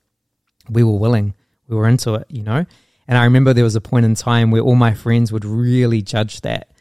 We were willing, we were into it, you know. And I remember there was a point in time where all my friends would really judge that.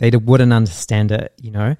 They wouldn't understand it, you know.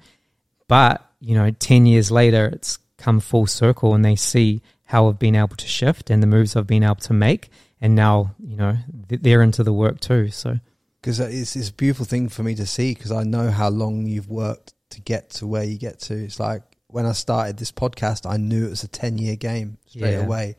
But you know, 10 years later, it's come full circle and they see how I've been able to shift and the moves I've been able to make. And now, you know, they're into the work too. So, because it's, it's a beautiful thing for me to see because I know how long you've worked to get to where you get to. It's like when I started this podcast, I knew it was a 10 year game straight Yeah. away.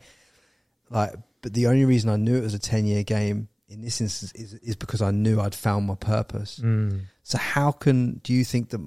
Like, but the only reason I knew it was a 10 year game in this instance is, is because I knew I'd found my purpose. mm, So how can do you think that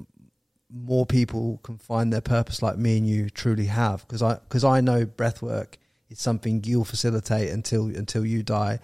more people can find their purpose like me and you truly have? Because I because I know breathwork is something you'll facilitate until until you die,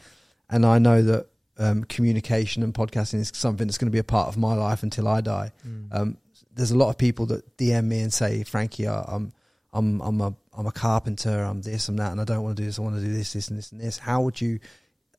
and I know that um, communication and podcasting is something that's going to be a part of my life until I die. mm. Um, there's a lot of people that DM me and say, Frankie, I- I'm I'm I'm a I'm a carpenter. I'm this. I'm that, and I don't want to do this. I want to do this, this, and this, and this. How would you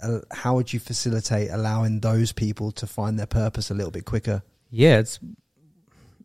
uh, how would you facilitate allowing those people to find their purpose a little bit quicker? yeah, it's,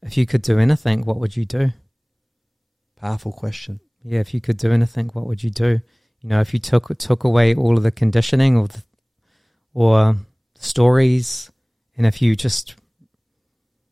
if you could do anything, what would you do? Powerful question. Yeah, if you could do anything, what would you do? You know, if you took took away all of the conditioning or the, or stories, and if you just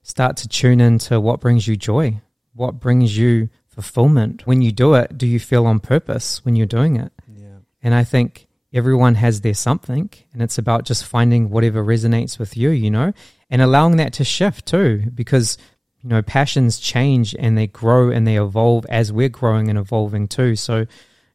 start to tune into what brings you joy, what brings you fulfillment. When you do it, do you feel on purpose when you're doing it? Yeah. And I think everyone has their something, and it's about just finding whatever resonates with you, you know, and allowing that to shift too, because, you know, passions change and they grow and they evolve as we're growing and evolving too. So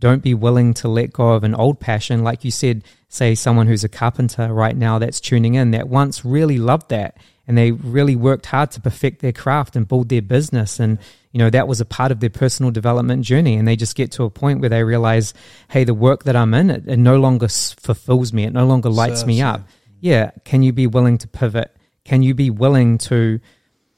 don't be willing to let go of an old passion. Like you said, say someone who's a carpenter right now that's tuning in that once really loved that and they really worked hard to perfect their craft and build their business and you know that was a part of their personal development journey and they just get to a point where they realize hey the work that i'm in it, it no longer fulfills me it no longer lights Serves me you. up yeah can you be willing to pivot can you be willing to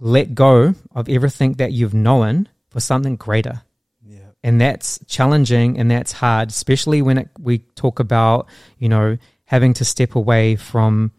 let go of everything that you've known for something greater Yeah. and that's challenging and that's hard especially when it, we talk about you know having to step away from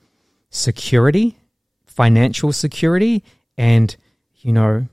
security financial security and you know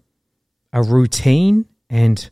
a routine and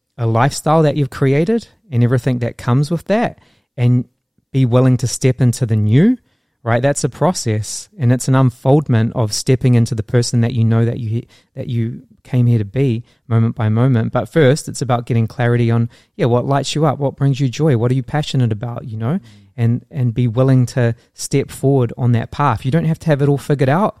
a lifestyle that you've created and everything that comes with that and be willing to step into the new right? That's a process and it's an unfoldment of stepping into the person that you know that you that you came here to be moment by moment. But first it's about getting clarity on yeah what lights you up? What brings you joy? What are you passionate about you know? Mm. And and be willing to step forward on that path. You don't have to have it all figured out.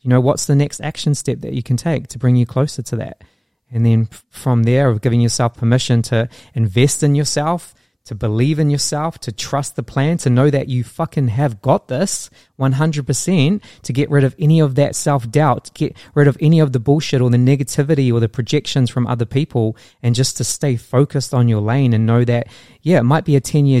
You know what's the next action step that you can take to bring you closer to that? And then from there of giving yourself permission to invest in yourself to believe in yourself to trust the plan to know that you fucking have got this 100% to get rid of any of that self-doubt get rid of any of the bullshit or the negativity or the projections from other people and just to stay focused on your lane and know that yeah it might be a 10 year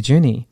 journey.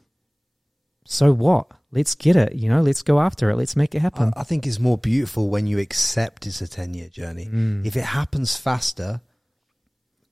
So what? Let's get it you know? Let's go after it. Let's make it happen. I, I think it's more beautiful when you accept it's a 10 year journey. Mm. If it happens faster,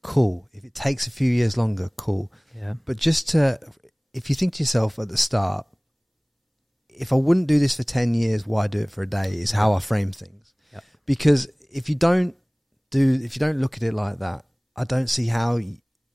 cool. If it takes a few years longer, cool. yeah But just to, if you think to yourself at the start, if I wouldn't do this for 10 years, why do it for a day is how I frame things. Yep. Because if you don't do, if you don't look at it like that, I don't see how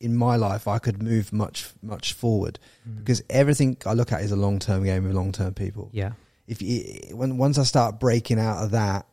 in my life I could move much, much forward Mm. because everything I look at is a long term game with long term people. yeah If you, when, once I start breaking out of that,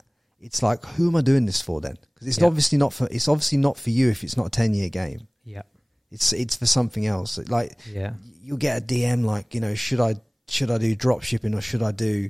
it's like, who am I doing this for then? Because it's Yeah. obviously not for, it's obviously not for you if it's not a 10 year game. yeah It's, it's for something else. Like, yeah you'll get a DM like, you know, should I should I do drop shipping or should I do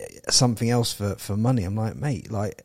uh, something else for for money? I'm like, mate, like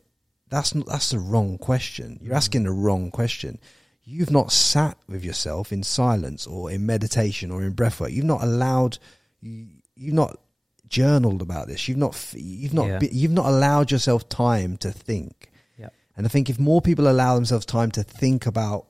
that's not, that's the wrong question. You're Mm. asking the wrong question. You've not sat with yourself in silence or in meditation or in breathwork. You've not allowed you, you've not journaled about this. You've not you've not Yeah. you've not allowed yourself time to think. Yeah. And I think if more people allow themselves time to think about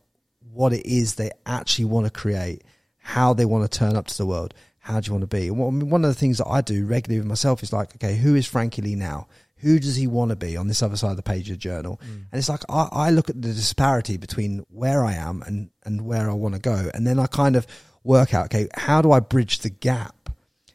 what it is they actually want to create, how they want to turn up to the world, how do you want to be? One of the things that I do regularly with myself is like, okay, who is Frankie Lee now? Who does he want to be on this other side of the page of the journal? Mm. And it's like I, I look at the disparity between where I am and and where I want to go, and then I kind of work out, okay, how do I bridge the gap?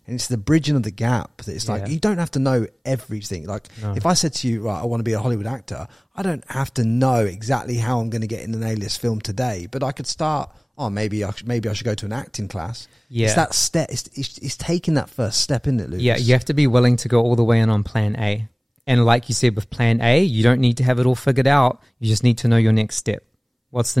And it's the bridging of the gap that it's like Yeah. you don't have to know everything. Like No. if I said to you, right, I want to be a Hollywood actor, I don't have to know exactly how I'm going to get in an A-list film today, but I could start. Oh, maybe I should, maybe I should go to an acting class. Yeah. it's that step. It's, it's, it's taking that first step, in it, Lukis? Yeah, you have to be willing to go all the way in on plan A. And like you said with plan A, you don't need to have it all figured out. You just need to know your next step. What's the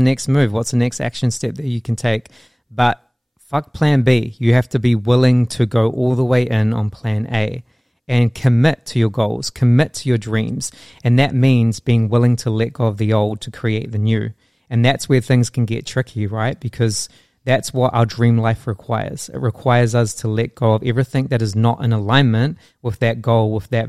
next move? What's the next action step that you can take? But fuck plan B. You have to be willing to go all the way in on plan A and commit to your goals, commit to your dreams. And that means being willing to let go of the old to create the new. And that's where things can get tricky, right? Because that's what our dream life requires. It requires us to let go of everything that is not in alignment with that goal, with that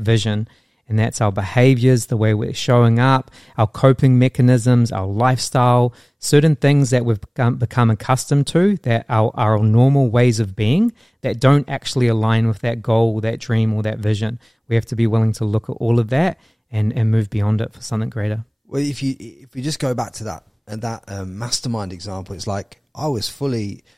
vision, and that's our behaviors, the way we're showing up, our coping mechanisms, our lifestyle, certain things that we've become, accustomed to, that are our normal ways of being, that don't actually align with that goal, that dream, or that vision. We have to be willing to look at all of that and, and move beyond it for something greater. Well, if you if we just go back to that and that um, mastermind example, it's like I was fully,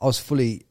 I was fully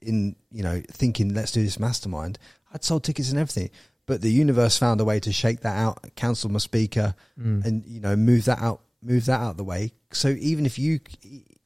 in, you know, thinking, let's do this mastermind. I'd sold tickets and everything but the universe found a way to shake that out, cancel my speaker, mm. and you know move that out, move that out of the way. So even if you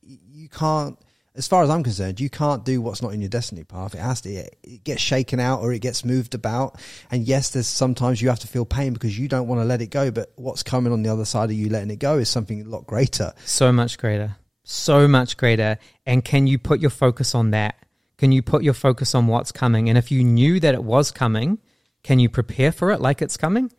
you can't, as far as I'm concerned, you can't do what's not in your destiny path. It has to it gets shaken out or it gets moved about. And yes, there's sometimes you have to feel pain because you don't want to let it go. But what's coming on the other side of you letting it go is something a lot greater. So much greater, so much greater. And can you put your focus on that? Can you put your focus on what's coming? And if you knew that it was coming can you prepare for it like it's coming?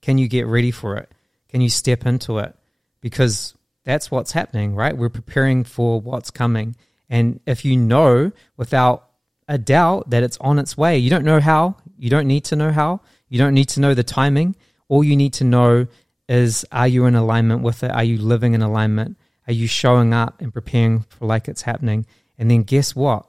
Can you get ready for it? Can you step into it? Because that's what's happening, right? We're preparing for what's coming. And if you know without a doubt that it's on its way, you don't know how, you don't need to know how, you don't need to know the timing. All you need to know is are you in alignment with it? Are you living in alignment? Are you showing up and preparing for like it's happening? And then guess what?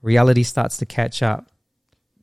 Reality starts to catch up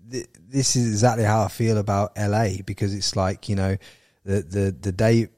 this is exactly how I feel about LA because it's like you know the the the day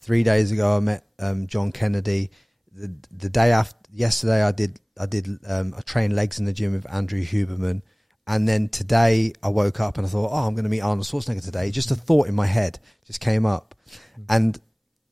three days ago I met um, John Kennedy. The the day after yesterday I did I did um, I trained legs in the gym with Andrew Huberman, and then today I woke up and I thought, oh, I'm going to meet Arnold Schwarzenegger today. Just a thought in my head just came up, mm-hmm. and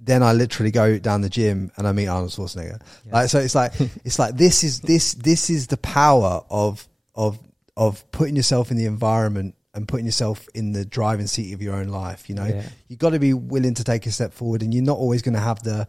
then I literally go down the gym and I meet Arnold Schwarzenegger. Yeah. Like so, it's like it's like this is this this is the power of of of putting yourself in the environment and putting yourself in the driving seat of your own life. You know, yeah. you've got to be willing to take a step forward, and you're not always going to have the,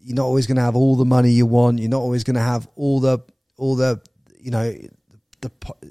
you're not always going to have all the money you want. You're not always going to have all the, all the, you know, the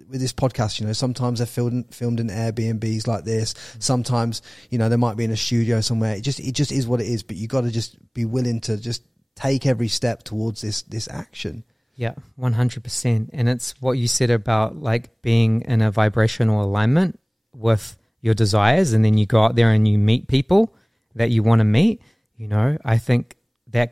with this podcast. You know, sometimes they're filmed filmed in Airbnbs like this. Mm-hmm. Sometimes, you know, they might be in a studio somewhere. It just, it just is what it is. But you got to just be willing to just take every step towards this this action. Yeah, 100%. And it's what you said about like being in a vibrational alignment with your desires. And then you go out there and you meet people that you want to meet. You know, I think that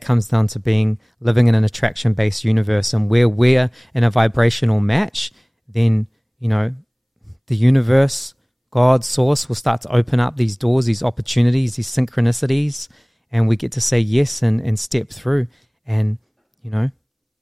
comes down to being living in an attraction based universe. And where we're in a vibrational match, then, you know, the universe, God, source will start to open up these doors, these opportunities, these synchronicities. And we get to say yes and, and step through. And, you know,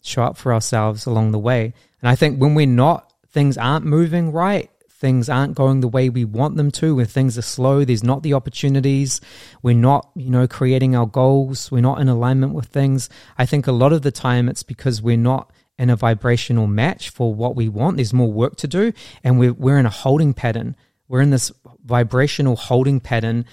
show up for ourselves along the way. And I think when we're not, things aren't moving right, things aren't going the way we want them to, when things are slow, there's not the opportunities, we're not, you know, creating our goals, we're not in alignment with things. I think a lot of the time it's because we're not in a vibrational match for what we want. There's more work to do, and we're, we're in a holding pattern. We're in this vibrational holding pattern,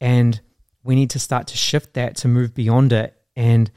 and we need to start to shift that to move beyond it. And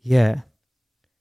yeah,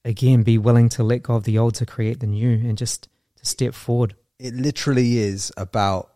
again be willing to let go of the old to create the new and just to step forward. It literally is about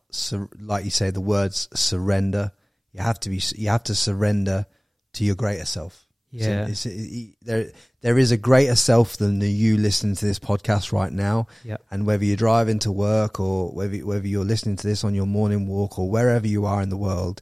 like you say the words surrender. You have to be you have to surrender to your greater self. Yeah. So it, there there is a greater self than the you listening to this podcast right now. Yeah. And whether you're driving to work or whether whether you're listening to this on your morning walk or wherever you are in the world,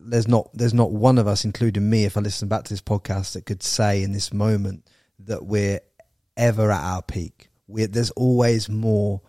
there's not there's not one of us, including me, if I listen back to this podcast, that could say in this moment that we're ever at our peak. We're, there's always more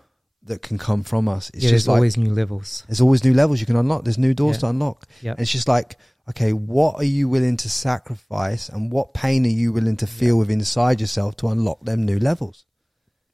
that can come from us. It's yeah, just there's like, always new levels. There's always new levels you can unlock. There's new doors yeah. to unlock. Yeah. And it's just like, okay, what are you willing to sacrifice and what pain are you willing to feel yep. within inside yourself to unlock them new levels?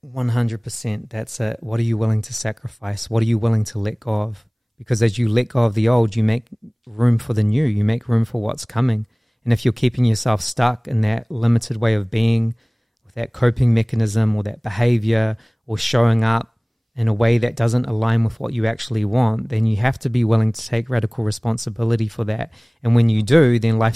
100%. That's it. What are you willing to sacrifice? What are you willing to let go of? Because as you let go of the old, you make room for the new. You make room for what's coming. And if you're keeping yourself stuck in that limited way of being, with that coping mechanism or that behavior or showing up, in a way that doesn't align with what you actually want, then you have to be willing to take radical responsibility for that. And when you do, then life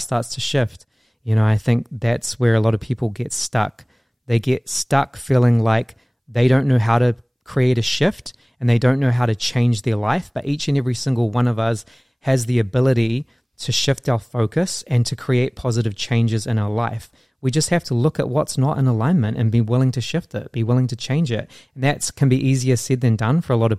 starts to shift. You know, I think that's where a lot of people get stuck. They get stuck feeling like they don't know how to create a shift and they don't know how to change their life. But each and every single one of us has the ability to shift our focus and to create positive changes in our life. We just have to look at what's not in alignment and be willing to shift it, be willing to change it. And that can be easier said than done for a lot of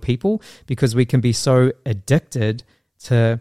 people because we can be so addicted to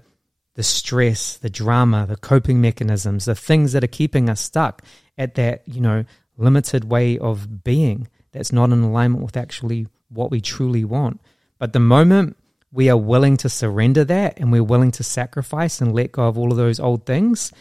the stress, the drama, the coping mechanisms, the things that are keeping us stuck at that, you know, limited way of being that's not in alignment with actually what we truly want. But the moment we are willing to surrender that and we're willing to sacrifice and let go of all of those old things,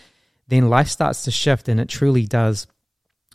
then life starts to shift and it truly does.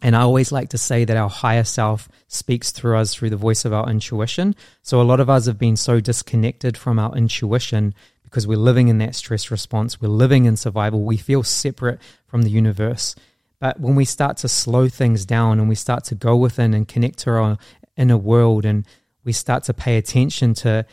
And I always like to say that our higher self speaks through us through the voice of our intuition. So a lot of us have been so disconnected from our intuition because we're living in that stress response. We're living in survival. We feel separate from the universe. But when we start to slow things down and we start to go within and connect to our inner world and we start to pay attention to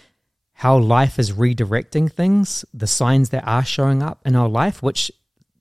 how life is redirecting things, the signs that are showing up in our life, which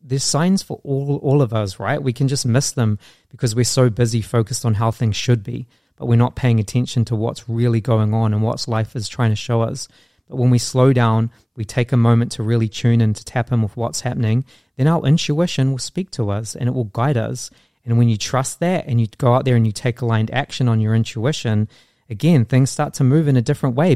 there's signs for all all of us, right? We can just miss them because we're so busy focused on how things should be, but we're not paying attention to what's really going on and what's life is trying to show us. But when we slow down, we take a moment to really tune in to tap in with what's happening, then our intuition will speak to us and it will guide us. And when you trust that and you go out there and you take aligned action on your intuition, again, things start to move in a different way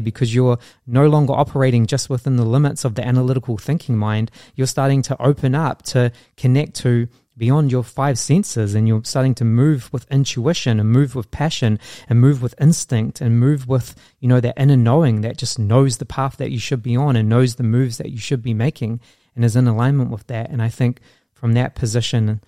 because you're no longer operating just within the limits of the analytical thinking mind. You're starting to open up to connect to beyond your five senses and you're starting to move with intuition and move with passion and move with instinct and move with you know that inner knowing that just knows the path that you should be on and knows the moves that you should be making and is in alignment with that and i think from that position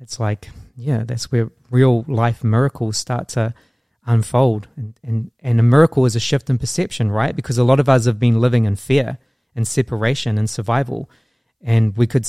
it's like yeah that's where real life miracles start to unfold. And, and, and a miracle is a shift in perception, right? Because a lot of us have been living in fear and separation and survival. And we could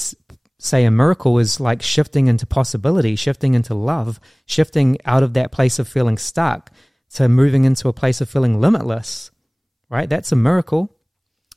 say a miracle is like shifting into possibility, shifting into love, shifting out of that place of feeling stuck to moving into a place of feeling limitless, right? That's a miracle.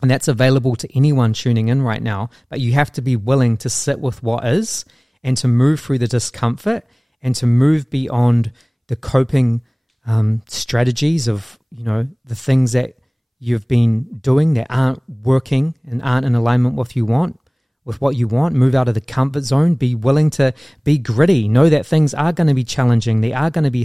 And that's available to anyone tuning in right now. But you have to be willing to sit with what is and to move through the discomfort and to move beyond the coping um, strategies of you know the things that you've been doing that aren't working and aren't in alignment with you want with what you want. Move out of the comfort zone. Be willing to be gritty. Know that things are going to be challenging. They are going to be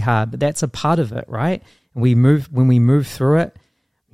hard but that's a part of it right? And we move when we move through it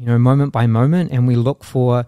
you know moment by moment and we look for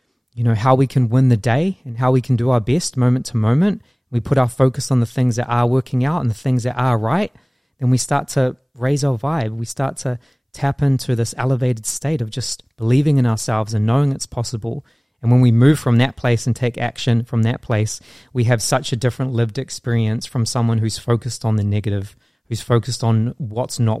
you know how we can win the day and how we can do our best moment to moment we put our focus on the things that are working out and the things that are right then we start to raise our vibe. We start to tap into this elevated state of just believing in ourselves and knowing it's possible. And when we move from that place and take action from that place, we have such a different lived experience from someone who's focused on the negative, who's focused on what's not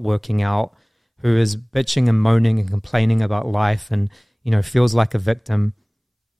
working out, who is bitching and moaning and complaining about life and, you know, feels like a victim.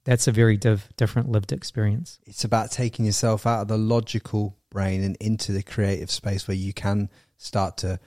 That's a very div- different lived experience. It's about taking yourself out of the logical brain and into the creative space where you can start to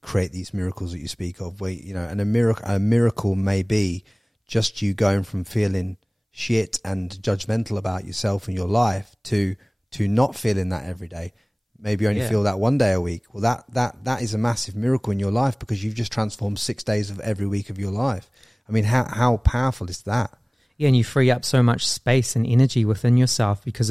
create these miracles that you speak of where you know and a miracle a miracle may be just you going from feeling shit and judgmental about yourself and your life to to not feeling that every day maybe you only yeah. feel that one day a week well that that that is a massive miracle in your life because you've just transformed 6 days of every week of your life i mean how how powerful is that yeah, and you free up so much space and energy within yourself because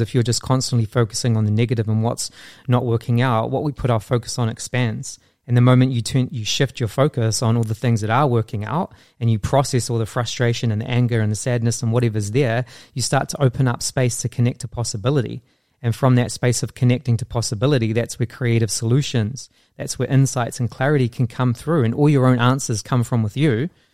if you're just constantly focusing on the negative and what's not working out, what we put our focus on expands. And the moment you turn, you shift your focus on all the things that are working out, and you process all the frustration and the anger and the sadness and whatever's there, you start to open up space to connect to possibility. And from that space of connecting to possibility, that's where creative solutions, that's where insights and clarity can come through, and all your own answers come from with you,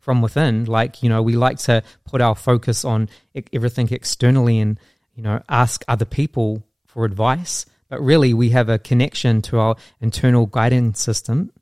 from within. Like you know, we like to put our focus on everything externally, and you know, ask other people for advice but really we have a connection to our internal guiding system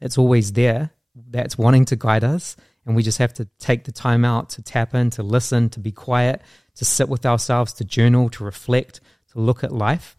that's always there, that's wanting to guide us. And we just have to take the time out to tap in, to listen, to be quiet, to sit with ourselves, to journal, to reflect, to look at life,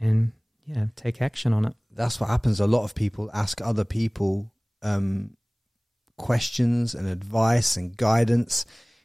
and yeah, take action on it. That's what happens. A lot of people ask other people um, questions and advice and guidance.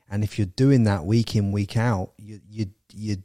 And if you're doing that week in, week out, you you you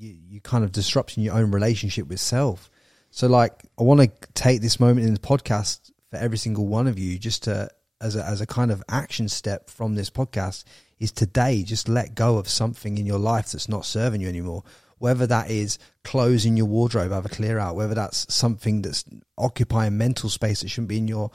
you you kind of disrupting your own relationship with self. So like I want to take this moment in the podcast for every single one of you just to as a as a kind of action step from this podcast is today just let go of something in your life that's not serving you anymore. Whether that is closing your wardrobe, have a clear out, whether that's something that's occupying mental space that shouldn't be in your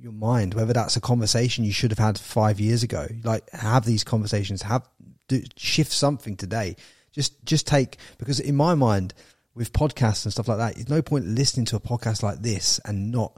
your mind, whether that's a conversation you should have had five years ago. Like have these conversations, have do, shift something today. Just just take because in my mind with podcasts and stuff like that, there's no point listening to a podcast like this and not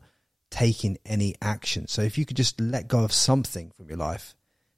taking any action. So if you could just let go of something from your life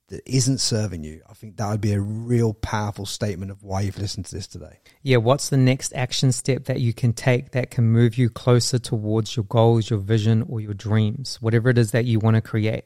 that isn't serving you, I think that would be a real powerful statement of why you've listened to this today. Yeah, what's the next action step that you can take that can move you closer towards your goals, your vision, or your dreams? Whatever it is that you want to create,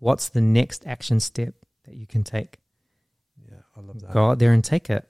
what's the next action step that you can take? Yeah, I love that. Go out there and take it.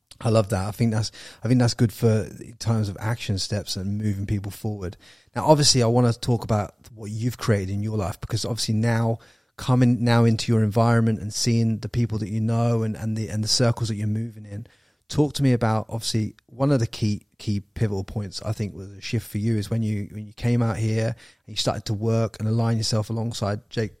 I love that. I think that's I think that's good for times of action steps and moving people forward. Now, obviously, I want to talk about what you've created in your life because obviously now coming now into your environment and seeing the people that you know and, and the and the circles that you're moving in. Talk to me about obviously one of the key key pivotal points I think was a shift for you is when you when you came out here and you started to work and align yourself alongside Jake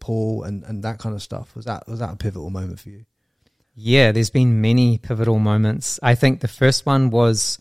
Paul and, and that kind of stuff. Was that was that a pivotal moment for you? Yeah, there's been many pivotal moments. I think the first one was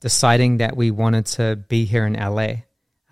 deciding that we wanted to be here in LA,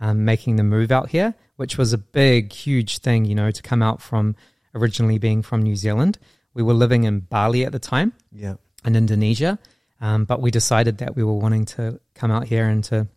um, making the move out here, which was a big, huge thing, you know, to come out from originally being from New Zealand. We were living in Bali at the time, Yeah. in Indonesia, um, but we decided that we were wanting to come out here and to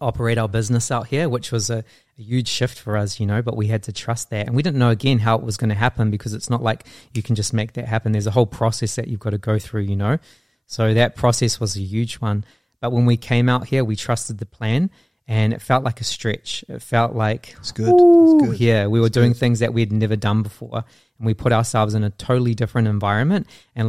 operate our business out here, which was a, a huge shift for us, you know, but we had to trust that. And we didn't know again how it was going to happen because it's not like you can just make that happen. There's a whole process that you've got to go through, you know. So that process was a huge one. But when we came out here, we trusted the plan and it felt like a stretch. It felt like It's good. Ooh, it's good. Yeah, we were It's doing good. things that we'd never done before, and we put ourselves in a totally different environment. And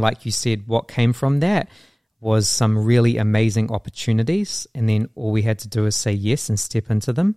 like you said, what came from that was some really amazing opportunities. And then all we had to do is say yes and step into them.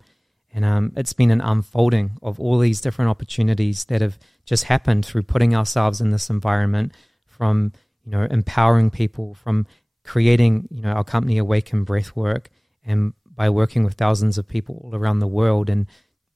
And um, it's been an unfolding of all these different opportunities that have just happened through putting ourselves in this environment, from you know empowering people, from creating you know our company Awaken Breathwork, and by working with thousands of people all around the world and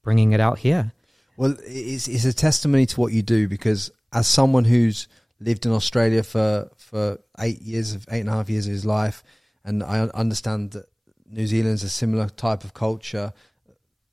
bringing it out here. Well, it's, it's a testimony to what you do because as someone who's lived in Australia for, for eight years of eight and a half years of his life, and I understand that New Zealand's a similar type of culture.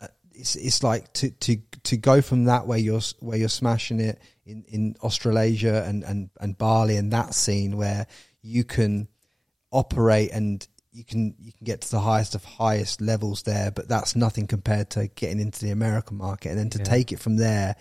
uh, It's it's like to to to go from that where you're where you're smashing it in in Australasia and and and Bali and that scene where you can operate and you can you can get to the highest of highest levels there, but that's nothing compared to getting into the American market and then to Yeah. take it from there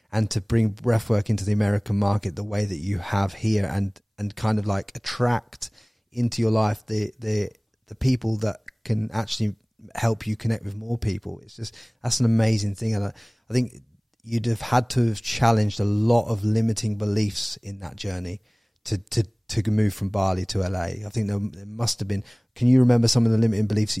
and to bring breathwork into the American market the way that you have here and and kind of like attract into your life the the the people that can actually help you connect with more people. It's just that's an amazing thing, and I, I think you'd have had to have challenged a lot of limiting beliefs in that journey to to to move from Bali to LA. I think there, there must have been. Can you remember some of the limiting beliefs that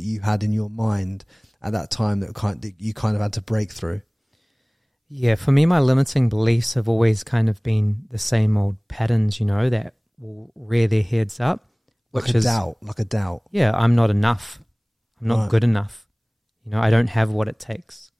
you had in your mind at that time that kind that you kind of had to break through? Yeah, for me, my limiting beliefs have always kind of been the same old patterns, you know, that will rear their heads up. Like Which a is, doubt, like a doubt. yeah, I'm not enough. I'm not Right. good enough. You know, I don't have what it takes.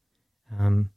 Um,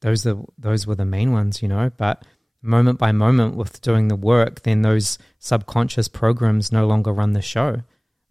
those are those were the main ones, you know. But moment by moment, with doing the work, then those subconscious programs no longer run the show.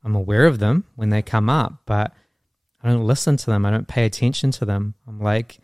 I'm aware of them when they come up, but I don't listen to them. I don't pay attention to them. I'm like,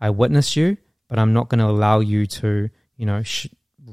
I witness you, but I'm not going to allow you to, you know, sh-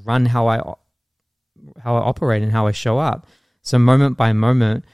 run how I how I operate and how I show up. So moment by moment,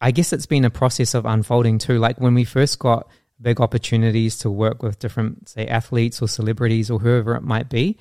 I guess it's been a process of unfolding too. Like when we first got big opportunities to work with different, say, athletes or celebrities or whoever it might be,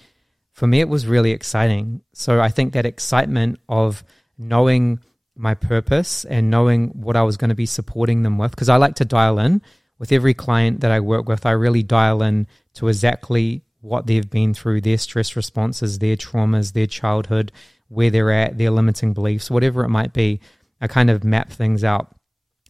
for me, it was really exciting. So I think that excitement of knowing my purpose and knowing what I was going to be supporting them with, because I like to dial in with every client that I work with, I really dial in to exactly what they've been through, their stress responses, their traumas, their childhood, where they're at, their limiting beliefs, whatever it might be. I kind of map things out.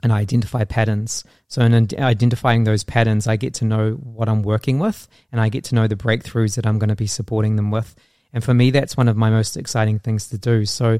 and I identify patterns. So, in identifying those patterns, I get to know what I'm working with and I get to know the breakthroughs that I'm going to be supporting them with. And for me, that's one of my most exciting things to do. So,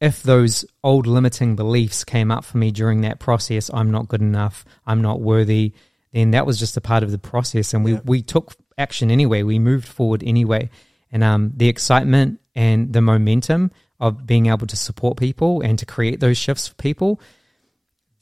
if those old limiting beliefs came up for me during that process, I'm not good enough, I'm not worthy, then that was just a part of the process. And we, yeah. we took action anyway, we moved forward anyway. And um, the excitement and the momentum of being able to support people and to create those shifts for people,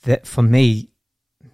that for me,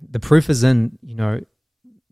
the proof is in, you know,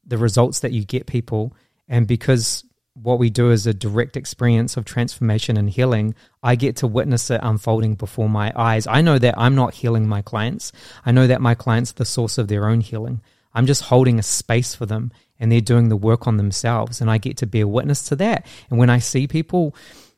the results that you get people. And because what we do is a direct experience of transformation and healing, I get to witness it unfolding before my eyes. I know that I'm not healing my clients. I know that my clients are the source of their own healing. I'm just holding a space for them and they're doing the work on themselves. And I get to be a witness to that. And when I see people,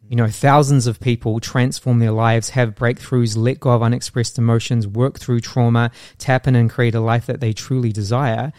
you know, thousands of people transform their lives, have breakthroughs, let go of unexpressed emotions, work through trauma, tap in and create a life that they truly desire,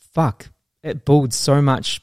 fuck, it builds so much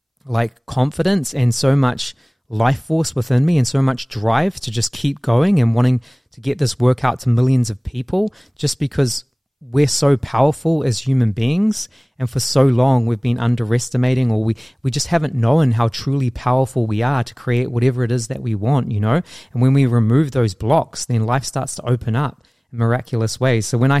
like confidence and so much life force within me and so much drive to just keep going and wanting to get this work out to millions of people just because we're so powerful as human beings. And for so long we've been underestimating or we, we just haven't known how truly powerful we are to create whatever it is that we want you know? And when we remove those blocks then life starts to open up in miraculous ways. So when i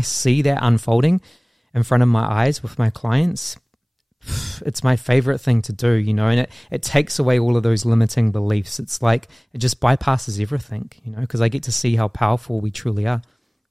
see that unfolding in front of my eyes with my clients it's my favorite thing to do, you know, and it, it takes away all of those limiting beliefs. It's like it just bypasses everything, you know, because I get to see how powerful we truly are.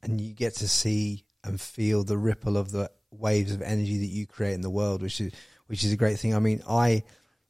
And you get to see and feel the ripple of the waves of energy that you create in the world, which is which is a great thing. I mean, I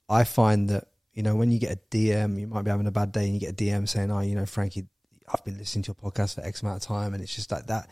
I find that, you know, when you get a DM, you might be having a bad day and you get a DM saying, Oh, you know, Frankie, I've been listening to your podcast for X amount of time and it's just like that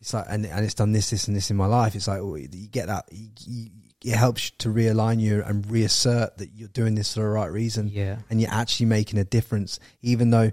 it's like and, and it's done this this and this in my life it's like you get that you, you, it helps to realign you and reassert that you're doing this for the right reason. Yeah. And you're actually making a difference, even though,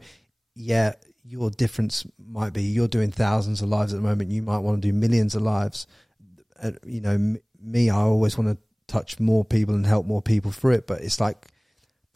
yeah, your difference might be you're doing thousands of lives at the moment. You might want to do millions of lives. Uh, you know, m- me, I always want to touch more people and help more people through it. But it's like,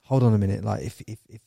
hold on a minute. Like if, if, if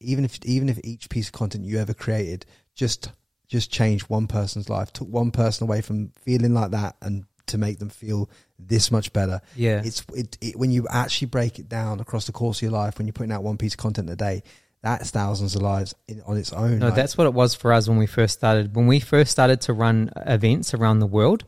even if, even if each piece of content you ever created just, just changed one person's life, took one person away from feeling like that and to make them feel this much better. Yeah, it's it, it, when you actually break it down across the course of your life. When you're putting out one piece of content a day, that's thousands of lives in, on its own. No, like, that's what it was for us when we first started. When we first started to run events around the world,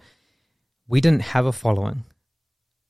we didn't have a following.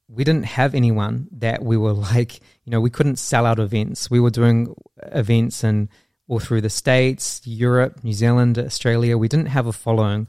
We didn't have anyone that we were like, you know, we couldn't sell out events. We were doing events and all through the States, Europe, New Zealand, Australia. We didn't have a following.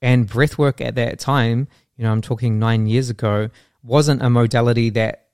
And breathwork at that time, you know, I'm talking nine years ago, wasn't a modality that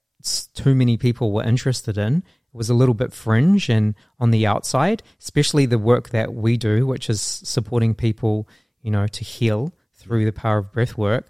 too many people were interested in. It was a little bit fringe and on the outside, especially the work that we do, which is supporting people, you know, to heal through the power of breath work.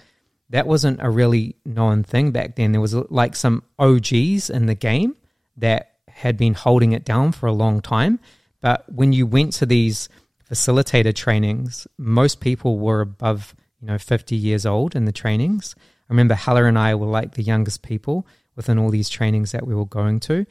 That wasn't a really known thing back then. There was like some OGs in the game that had been holding it down for a long time. But when you went to these facilitator trainings, most people were above you know, 50 years old in the trainings. I remember Hella and I were like the youngest people within all these trainings that we were going to.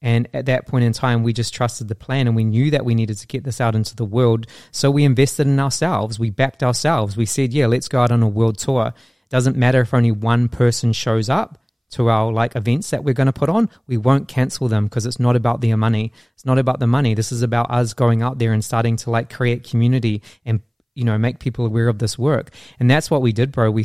And at that point in time, we just trusted the plan and we knew that we needed to get this out into the world. So we invested in ourselves. We backed ourselves. We said, yeah, let's go out on a world tour. Doesn't matter if only one person shows up to our like events that we're going to put on. We won't cancel them because it's not about the money. It's not about the money. This is about us going out there and starting to like create community and you know, make people aware of this work. And that's what we did, bro. We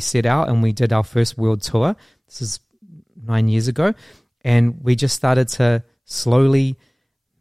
set out and we did our first world tour. This is nine years ago. And we just started to slowly,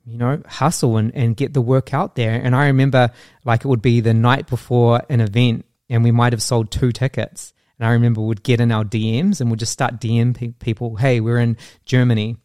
you know, hustle and, and get the work out there. And I remember like it would be the night before an event and we might have sold two tickets. And I remember we'd get in our DMs and we'd just start DM people, hey, we're in Germany.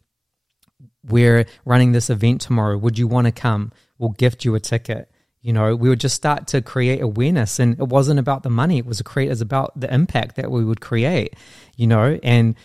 We're running this event tomorrow. Would you want to come? We'll gift you a ticket you know we would just start to create awareness. And it wasn't about the money. It was create it's about the impact that we would create you know. And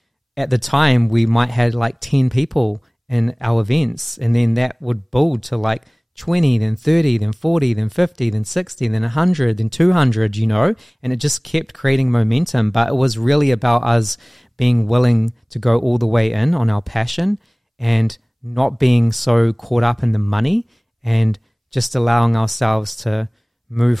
at the time we might had like 10 people in our events. And then that would build to like 20 then 30 then 40 then 50 then 60 then 100 then 200 you know. And it just kept creating momentum. But it was really about us being willing to go all the way in on our passion and not being so caught up in the money and just allowing ourselves to move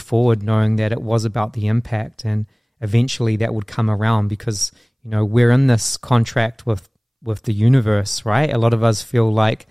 forward, knowing that it was about the impact and eventually that would come around because you know we're in this contract with with the universe, right? A lot of us feel like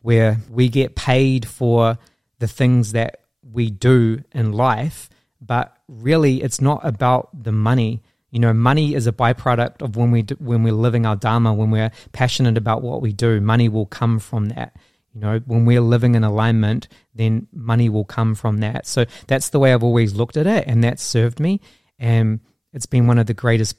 where we get paid for the things that we do in life, but really it's not about the money. You know, money is a byproduct of when we do, when we're living our dharma, when we're passionate about what we do. Money will come from that. You know, when we're living in alignment, then money will come from that. So that's the way I've always looked at it, and that's served me. And it's been one of the greatest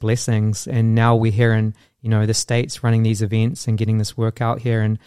blessings. And now we're here in you know the states running these events and getting this work out here. And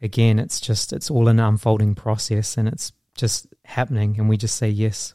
again, it's just it's all an unfolding process, and it's just happening, and we just say yes.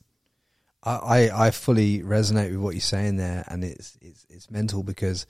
I, I fully resonate with what you're saying there, and it's it's it's mental because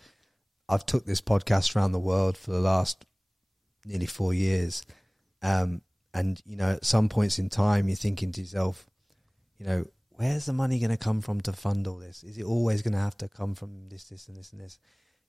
I've took this podcast around the world for the last nearly four years, um, and you know at some points in time you're thinking to yourself, you know, where's the money going to come from to fund all this? Is it always going to have to come from this, this, and this, and this,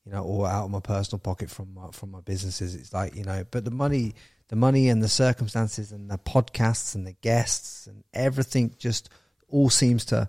you know, or out of my personal pocket from my, from my businesses? It's like you know, but the money, the money and the circumstances and the podcasts and the guests and everything just all seems to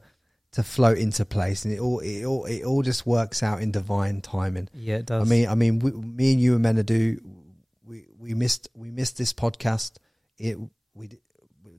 to float into place, and it all it all it all just works out in divine timing. Yeah, it does. I mean, I mean, we, me and you to do. We missed we missed this podcast. It we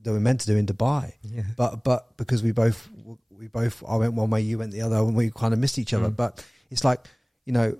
that we meant to do in Dubai, yeah, but but because we both we both I went one way, you went the other, and we kind of missed each other. Mm. But it's like you know.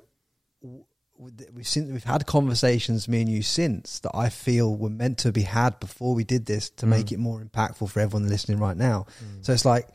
We've seen, we've had conversations, me and you, since that I feel were meant to be had before we did this to Mm. make it more impactful for everyone listening right now. Mm. So it's like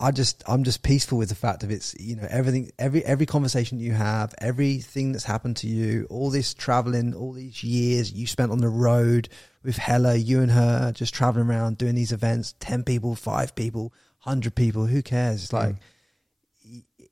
I just I'm just peaceful with the fact of it's you know everything every every conversation you have everything that's happened to you all this traveling all these years you spent on the road with Hella you and her just traveling around doing these events 10 people 5 people 100 people who cares? It's mm. like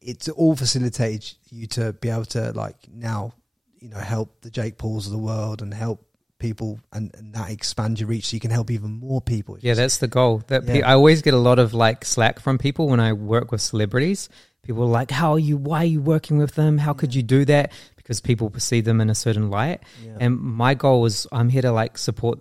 it's all facilitated you to be able to like now you know help the Jake Pauls of the world and help people and, and that expands your reach so you can help even more people Yeah, that's the goal. That pe- I always get a lot of like slack from people when I work with celebrities. People are like, "How are you? Why are you working with them? How could you do that?" Because people perceive them in a certain light. Yeah. And my goal is, I'm here to like support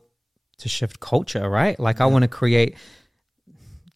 to shift culture, right? Like I want to create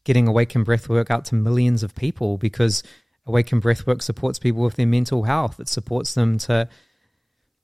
getting awakened breathwork out to millions of people because awakened breathwork supports people with their mental health. It supports them to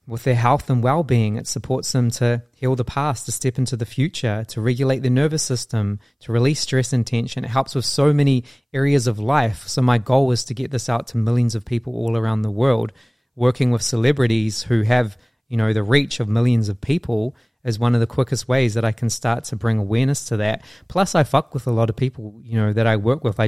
with their health and well-being. It supports them to heal the past, to step into the future, to regulate their nervous system, to release stress and tension. It helps with so many areas of life. So my goal is to get this out to millions of people all around the world. Working with celebrities who have, you know, the reach of millions of people is one of the quickest ways that I can start to bring awareness to that. Plus I fuck with a lot of people, you know, that I work with. I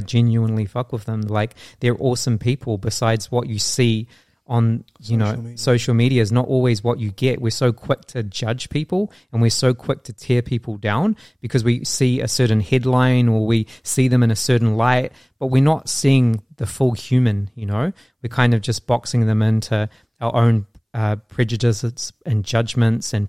genuinely fuck with them. Like they're awesome people besides what you see on you know Social media. social media is not always what you get. We're so quick to judge people and we're so quick to tear people down because we see a certain headline or we see them in a certain light but we're not seeing the full human you know. We're kind of just boxing them into our own uh, prejudices and judgments and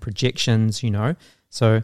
projections you know. So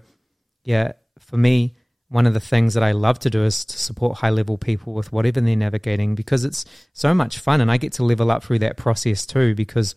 yeah for me one of the things that I love to do is to support high level people with whatever they're navigating because it's so much fun and I get to level up through that process too because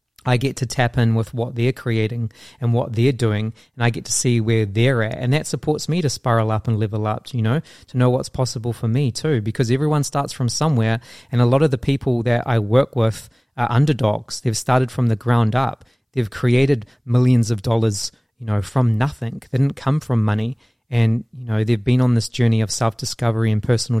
I get to tap in with what they're creating and what they're doing and I get to see where they're at and that supports me to spiral up and level up, you know, to know what's possible for me too because everyone starts from somewhere and a lot of the people that I work with are underdogs. They've started from the ground up. They've created millions of dollars, you know, from nothing. They didn't come from money and you know they've been on this journey of self-discovery and personal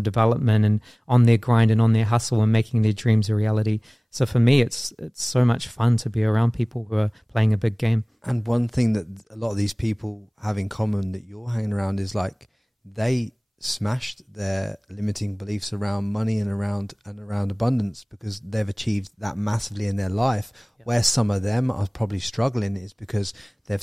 development and on their grind and on their hustle and making their dreams a reality so for me it's it's so much fun to be around people who are playing a big game And one thing that a lot of these people have in common that you're hanging around is like they smashed their limiting beliefs around money and around and around abundance because they've achieved that massively in their life. Yeah. Where some of them are probably struggling is because they've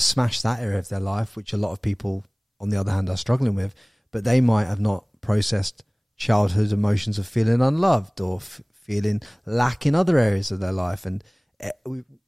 smashed that area of their life, which a lot of people, on the other hand, are struggling with. But they might have not processed childhood emotions of feeling unloved or f- feeling lack in other areas of their life. And eh,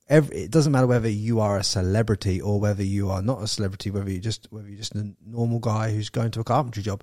every, it doesn't matter whether you are a celebrity or whether you are not a celebrity, whether you just whether you're just a normal guy who's going to a carpentry job.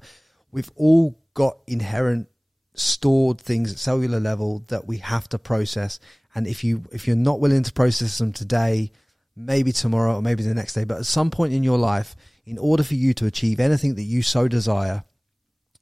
We've all got inherent stored things at cellular level that we have to process. And if you if you're not willing to process them today, maybe tomorrow or maybe the next day, but at some point in your life, in order for you to achieve anything that you so desire,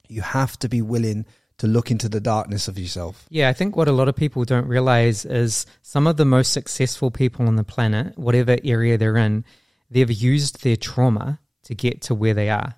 you have to be willing to look into the darkness of yourself. Yeah, I think what a lot of people don't realize is some of the most successful people on the planet, whatever area they're in, they've used their trauma to get to where they are.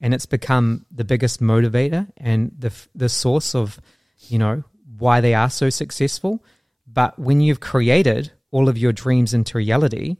And it's become the biggest motivator and the the source of, you know, why they are so successful. But when you've created all of your dreams into reality,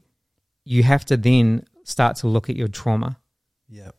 you have to then start to look at your trauma. Yeah.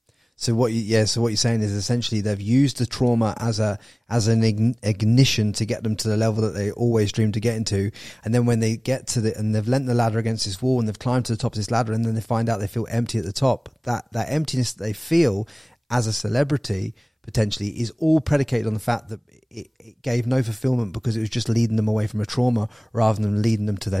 So what you yeah, so what you're saying is essentially they've used the trauma as a as an ignition to get them to the level that they always dreamed to get into, and then when they get to the and they've leant the ladder against this wall and they've climbed to the top of this ladder, and then they find out they feel empty at the top. That that emptiness that they feel as a celebrity potentially is all predicated on the fact that it, it gave no fulfillment because it was just leading them away from a trauma rather than leading them to their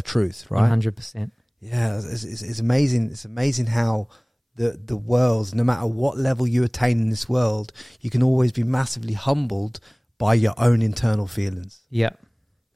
truth. Right? One hundred percent. Yeah, it's, it's, it's amazing. It's amazing how the the world, no matter what level you attain in this world, you can always be massively humbled by your own internal feelings. Yeah.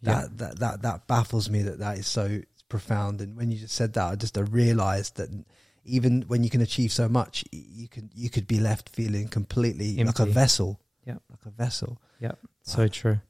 That Yeah. that that that baffles me. That that is so profound. And when you just said that, I just I realized that even when you can achieve so much, you could you could be left feeling completely like a vessel. Yeah. like a vessel. Yeah. So true.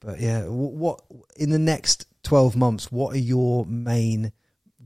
But yeah, wh- what in the next twelve months? What are your main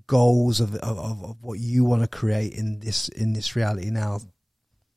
goals of of, of what you want to create in this in this reality now?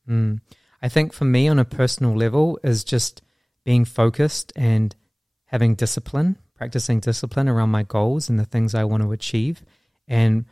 Mm. I think for me, on a personal level, is just being focused and having discipline, practicing discipline around my goals and the things I want to achieve, and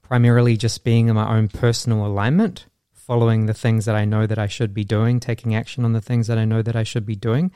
primarily just being in my own personal alignment, following the things that I know that I should be doing, taking action on the things that I know that I should be doing,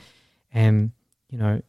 and you know,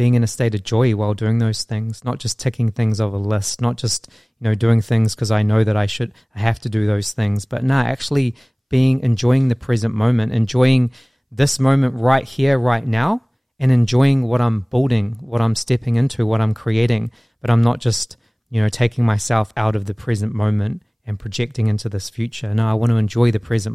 being in a state of joy while doing those things, not just ticking things off a list, not just you know doing things because I know that I should, I have to do those things, but no, actually being enjoying the present moment, enjoying this moment right here, right now, and enjoying what I'm building, what I'm stepping into, what I'm creating. But I'm not just, you know, taking myself out of the present moment and projecting into this future. No, I want to enjoy the present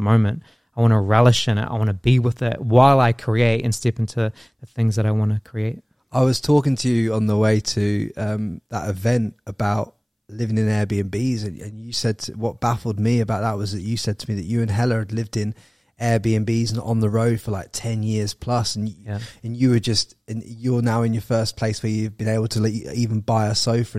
moment. I want to relish in it. I want to be with it while I create and step into the things that I want to create. I was talking to you on the way to um, that event about living in Airbnbs, and, and you said to, what baffled me about that was that you said to me that you and Hella had lived in Airbnbs and on the road for like ten years plus, and you, Yeah. and you were just and you're now in your first place where you've been able to like, even buy a sofa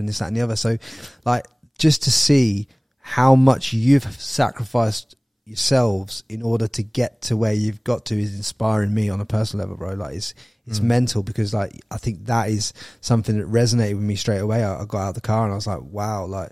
and this that and the other. So, like, just to see how much you've sacrificed yourselves in order to get to where you've got to is inspiring me on a personal level, bro. Like, it's it's Mm. mental because like I think that is something that resonated with me straight away. I, I got out of the car and I was like, wow, like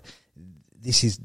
this is.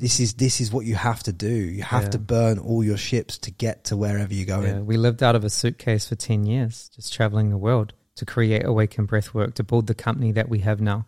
This is this is what you have to do. You have Yeah. to burn all your ships to get to wherever you're going. Yeah, we lived out of a suitcase for 10 years, just traveling the world to create Awaken Breathwork, to build the company that we have now.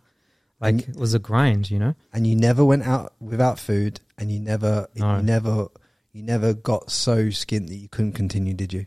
Like, And- it was a grind, you know? and you never went out without food and you never No. you never you never got so skint that you couldn't continue did you?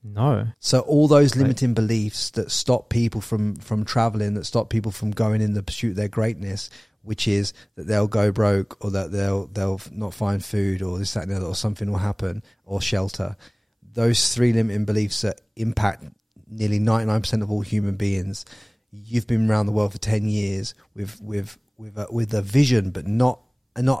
No. so all those limiting beliefs that stop people from from traveling that stop people from going in the pursuit of their greatness which is that they'll go broke or that they'll they'll not find food or this that and the other or something will happen or shelter. Those three limiting beliefs that impact nearly 99% of all human beings. You've been around the world for 10 years with with with a, with a vision but not not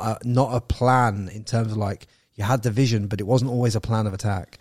a, not a plan in terms of like you had the vision but it wasn't always a plan of attack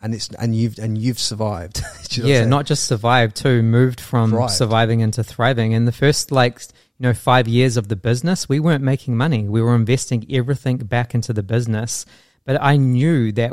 and it's and you've and you've survived you know yeah, not just survived too, moved from Thrived. surviving into thriving. In the first, like, you know, five years of the business, we weren't making money. We were investing everything back into the business. But I knew that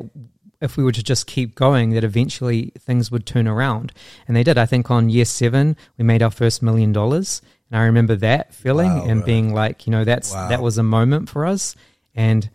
if we were to just keep going, that eventually things would turn around. And they did. I think on year seven, we made our first million dollars. And I remember that feeling Wow, and right. being like, you know, that's Wow. that was a moment for us. And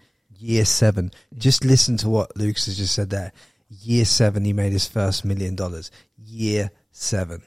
year seven. Just listen to what Lukis has just said there. Year seven he made his first million dollars. Year seven.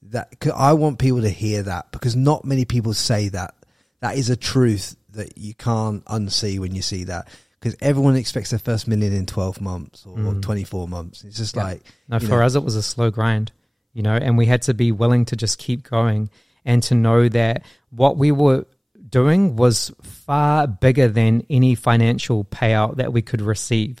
That I want people to hear that because not many people say that. That is a truth that you can't unsee when you see that because everyone expects their first million in 12 months or Mm. 24 months. It's just Yeah. like No, for know. us, it was a slow grind, you know, and we had to be willing to just keep going and to know that what we were doing was far bigger than any financial payout that we could receive.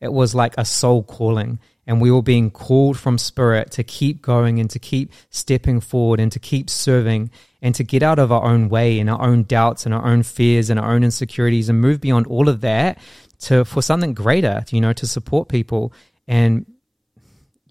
It was like a soul calling, and we were being called from spirit to keep going and to keep stepping forward and to keep serving and to get out of our own way and our own doubts and our own fears and our own insecurities and move beyond all of that to for something greater, you know, to support people and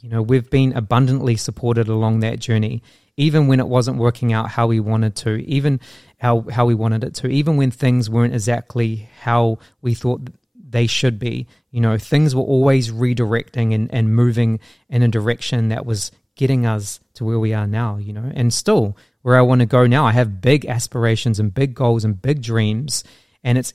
you know, we've been abundantly supported along that journey, even when it wasn't working out how we wanted to, even how, how we wanted it to, even when things weren't exactly how we thought they should be. You know, things were always redirecting and, and moving in a direction that was getting us to where we are now, you know, and still where I want to go now. I have big aspirations and big goals and big dreams. And it's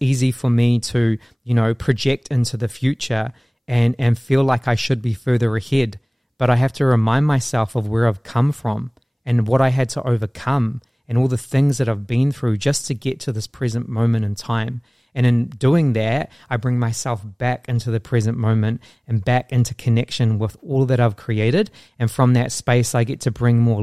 easy for me to, you know, project into the future and, and feel like I should be further ahead but I have to remind myself of where I've come from and what I had to overcome and all the things that I've been through just to get to this present moment in time. And in doing that, I bring myself back into the present moment and back into connection with all that I've created. And from that space, I get to bring more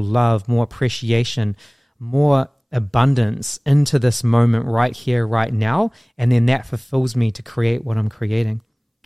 love, more appreciation, more abundance into this moment right here, right now. And then that fulfills me to create what I'm creating.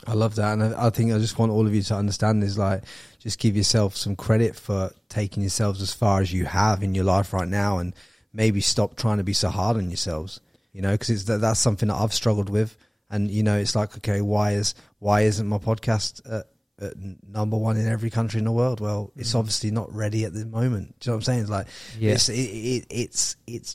I love that, and I, I, think I just want all of you to understand is like just give yourself some credit for taking yourselves as far as you have in your life right now, and maybe stop trying to be so hard on yourselves. You know, because it's that, that's something that I've struggled with, and you know, it's like okay, why is why isn't my podcast at, at number one in every country in the world? Well, it's mm. obviously not ready at the moment. Do you know what I'm saying? It's like yeah. it's it, it, it's it's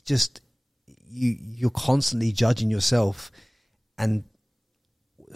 just you you're constantly judging yourself and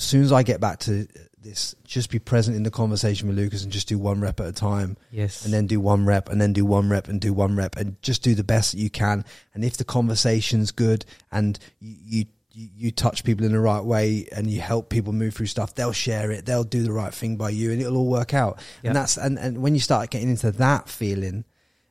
as soon as I get back to this, just be present in the conversation with Lukis and just do one rep at a time. Yes. And then do one rep and then do one rep and do one rep and just do the best that you can. And if the conversation's good and you, you, you touch people in the right way and you help people move through stuff, they'll share it, they'll do the right thing by you and it'll all work out. Yep. And that's, and, and when you start getting into that feeling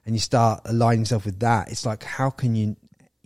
and you start aligning yourself with that, it's like, how can you,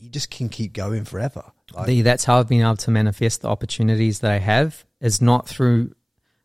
you just can keep going forever. Like, that's how I've been able to manifest the opportunities that I have is not through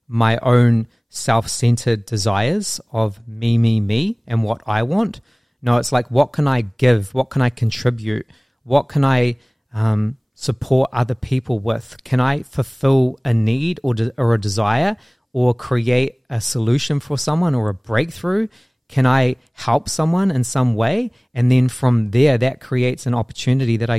my own self-centered desires of me, me, me, and what I want. No, it's like what can I give? What can I contribute? What can I um, support other people with? Can I fulfill a need or de- or a desire, or create a solution for someone or a breakthrough? Can I help someone in some way? And then from there, that creates an opportunity that I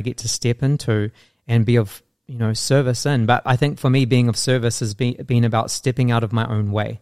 get to step into and be of you know service in. But I think for me, being of service has been been about stepping out of my own way.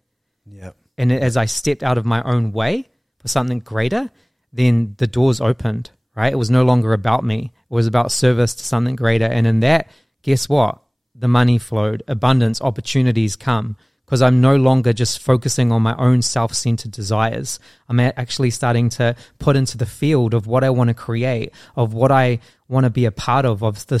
Yeah. And as I stepped out of my own way for something greater, then the doors opened. Right. It was no longer about me. It was about service to something greater. And in that, guess what? The money flowed, abundance, opportunities come because I'm no longer just focusing on my own self centered desires. I'm actually starting to put into the field of what I want to create, of what I want to be a part of, of the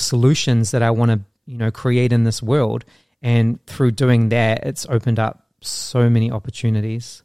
solutions that I want to, you know, create in this world. And through doing that, it's opened up so many opportunities.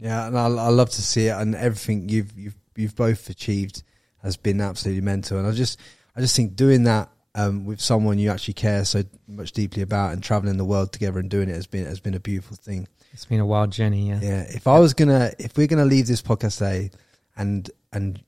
Yeah, and I, I love to see it, and everything you've you've you've both achieved has been absolutely mental. And I just I just think doing that um, with someone you actually care so much deeply about and traveling the world together and doing it has been has been a beautiful thing. It's been a wild journey, yeah. Yeah. If I was gonna, if we're gonna leave this podcast today, and and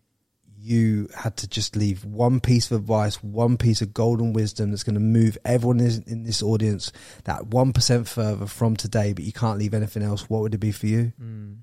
you had to just leave one piece of advice, one piece of golden wisdom that's going to move everyone in this audience that one percent further from today, but you can't leave anything else. What would it be for you? Mm.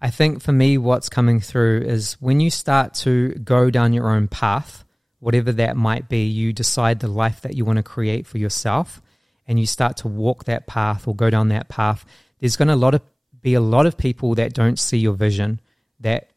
I think for me, what's coming through is when you start to go down your own path whatever that might be, you decide the life that you want to create for yourself and you start to walk that path or go down that path, there's going to a lot of, be a lot of people that don't see your vision, that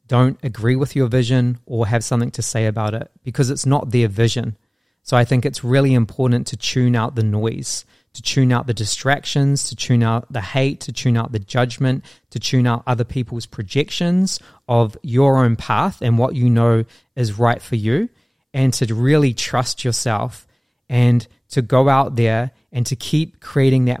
don't agree with your vision or have something to say about it because it's not their vision. So I think it's really important to tune out the noise to tune out the distractions, to tune out the hate, to tune out the judgment, to tune out other people's projections of your own path and what you know is right for you, and to really trust yourself and to go out there and to keep creating that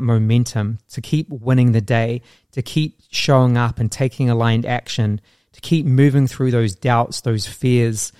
momentum, to keep winning the day, to keep showing up and taking aligned action, to keep moving through those doubts, those fears,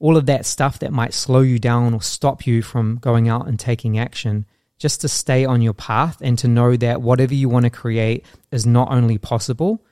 all of that stuff that might slow you down or stop you from going out and taking action just to stay on your path and to know that whatever you want to create is not only possible,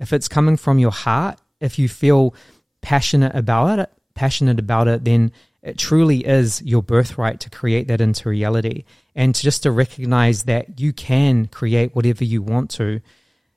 if it's coming from your heart, if you feel passionate about it, passionate about it, then it truly is your birthright to create that into reality. And to just to recognize that you can create whatever you want to.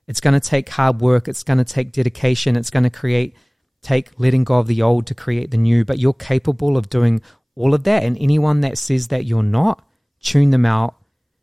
It's going to take hard work, it's going to take dedication, it's going to create take letting go of the old to create the new, but you're capable of doing all of that and anyone that says that you're not, tune them out,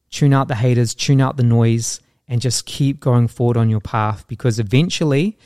tune out the haters, tune out the noise, and just keep going forward on your path because eventually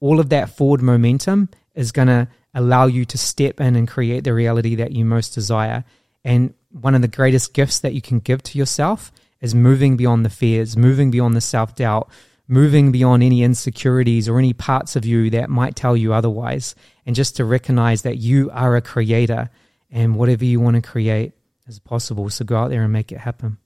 all of that forward momentum is going to allow you to step in and create the reality that you most desire. And one of the greatest gifts that you can give to yourself is moving beyond the fears, moving beyond the self doubt, moving beyond any insecurities or any parts of you that might tell you otherwise, and just to recognize that you are a creator and whatever you want to create is possible. So go out there and make it happen.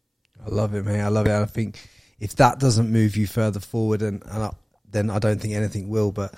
I love it, man. I love it. I think if that doesn't move you further forward, and, and I, then I don't think anything will. But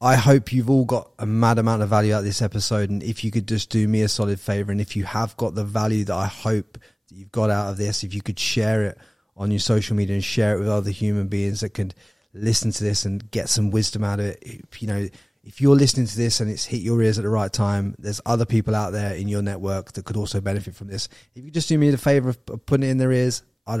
I hope you've all got a mad amount of value out of this episode. And if you could just do me a solid favor, and if you have got the value that I hope that you've got out of this, if you could share it on your social media and share it with other human beings that could listen to this and get some wisdom out of it. You know, if you're listening to this and it's hit your ears at the right time, there's other people out there in your network that could also benefit from this. If you just do me the favor of putting it in their ears, I'd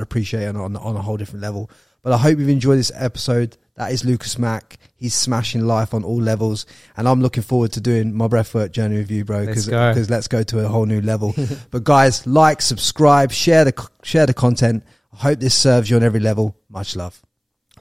appreciate it on, on a whole different level. But I hope you've enjoyed this episode. That is Lukis Mac. He's smashing life on all levels, and I'm looking forward to doing my breathwork journey with you, bro. Because let's, let's go to a whole new level. but guys, like, subscribe, share the share the content. I hope this serves you on every level. Much love.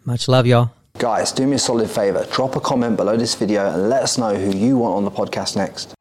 Much love, y'all. Guys, do me a solid favor. Drop a comment below this video and let us know who you want on the podcast next.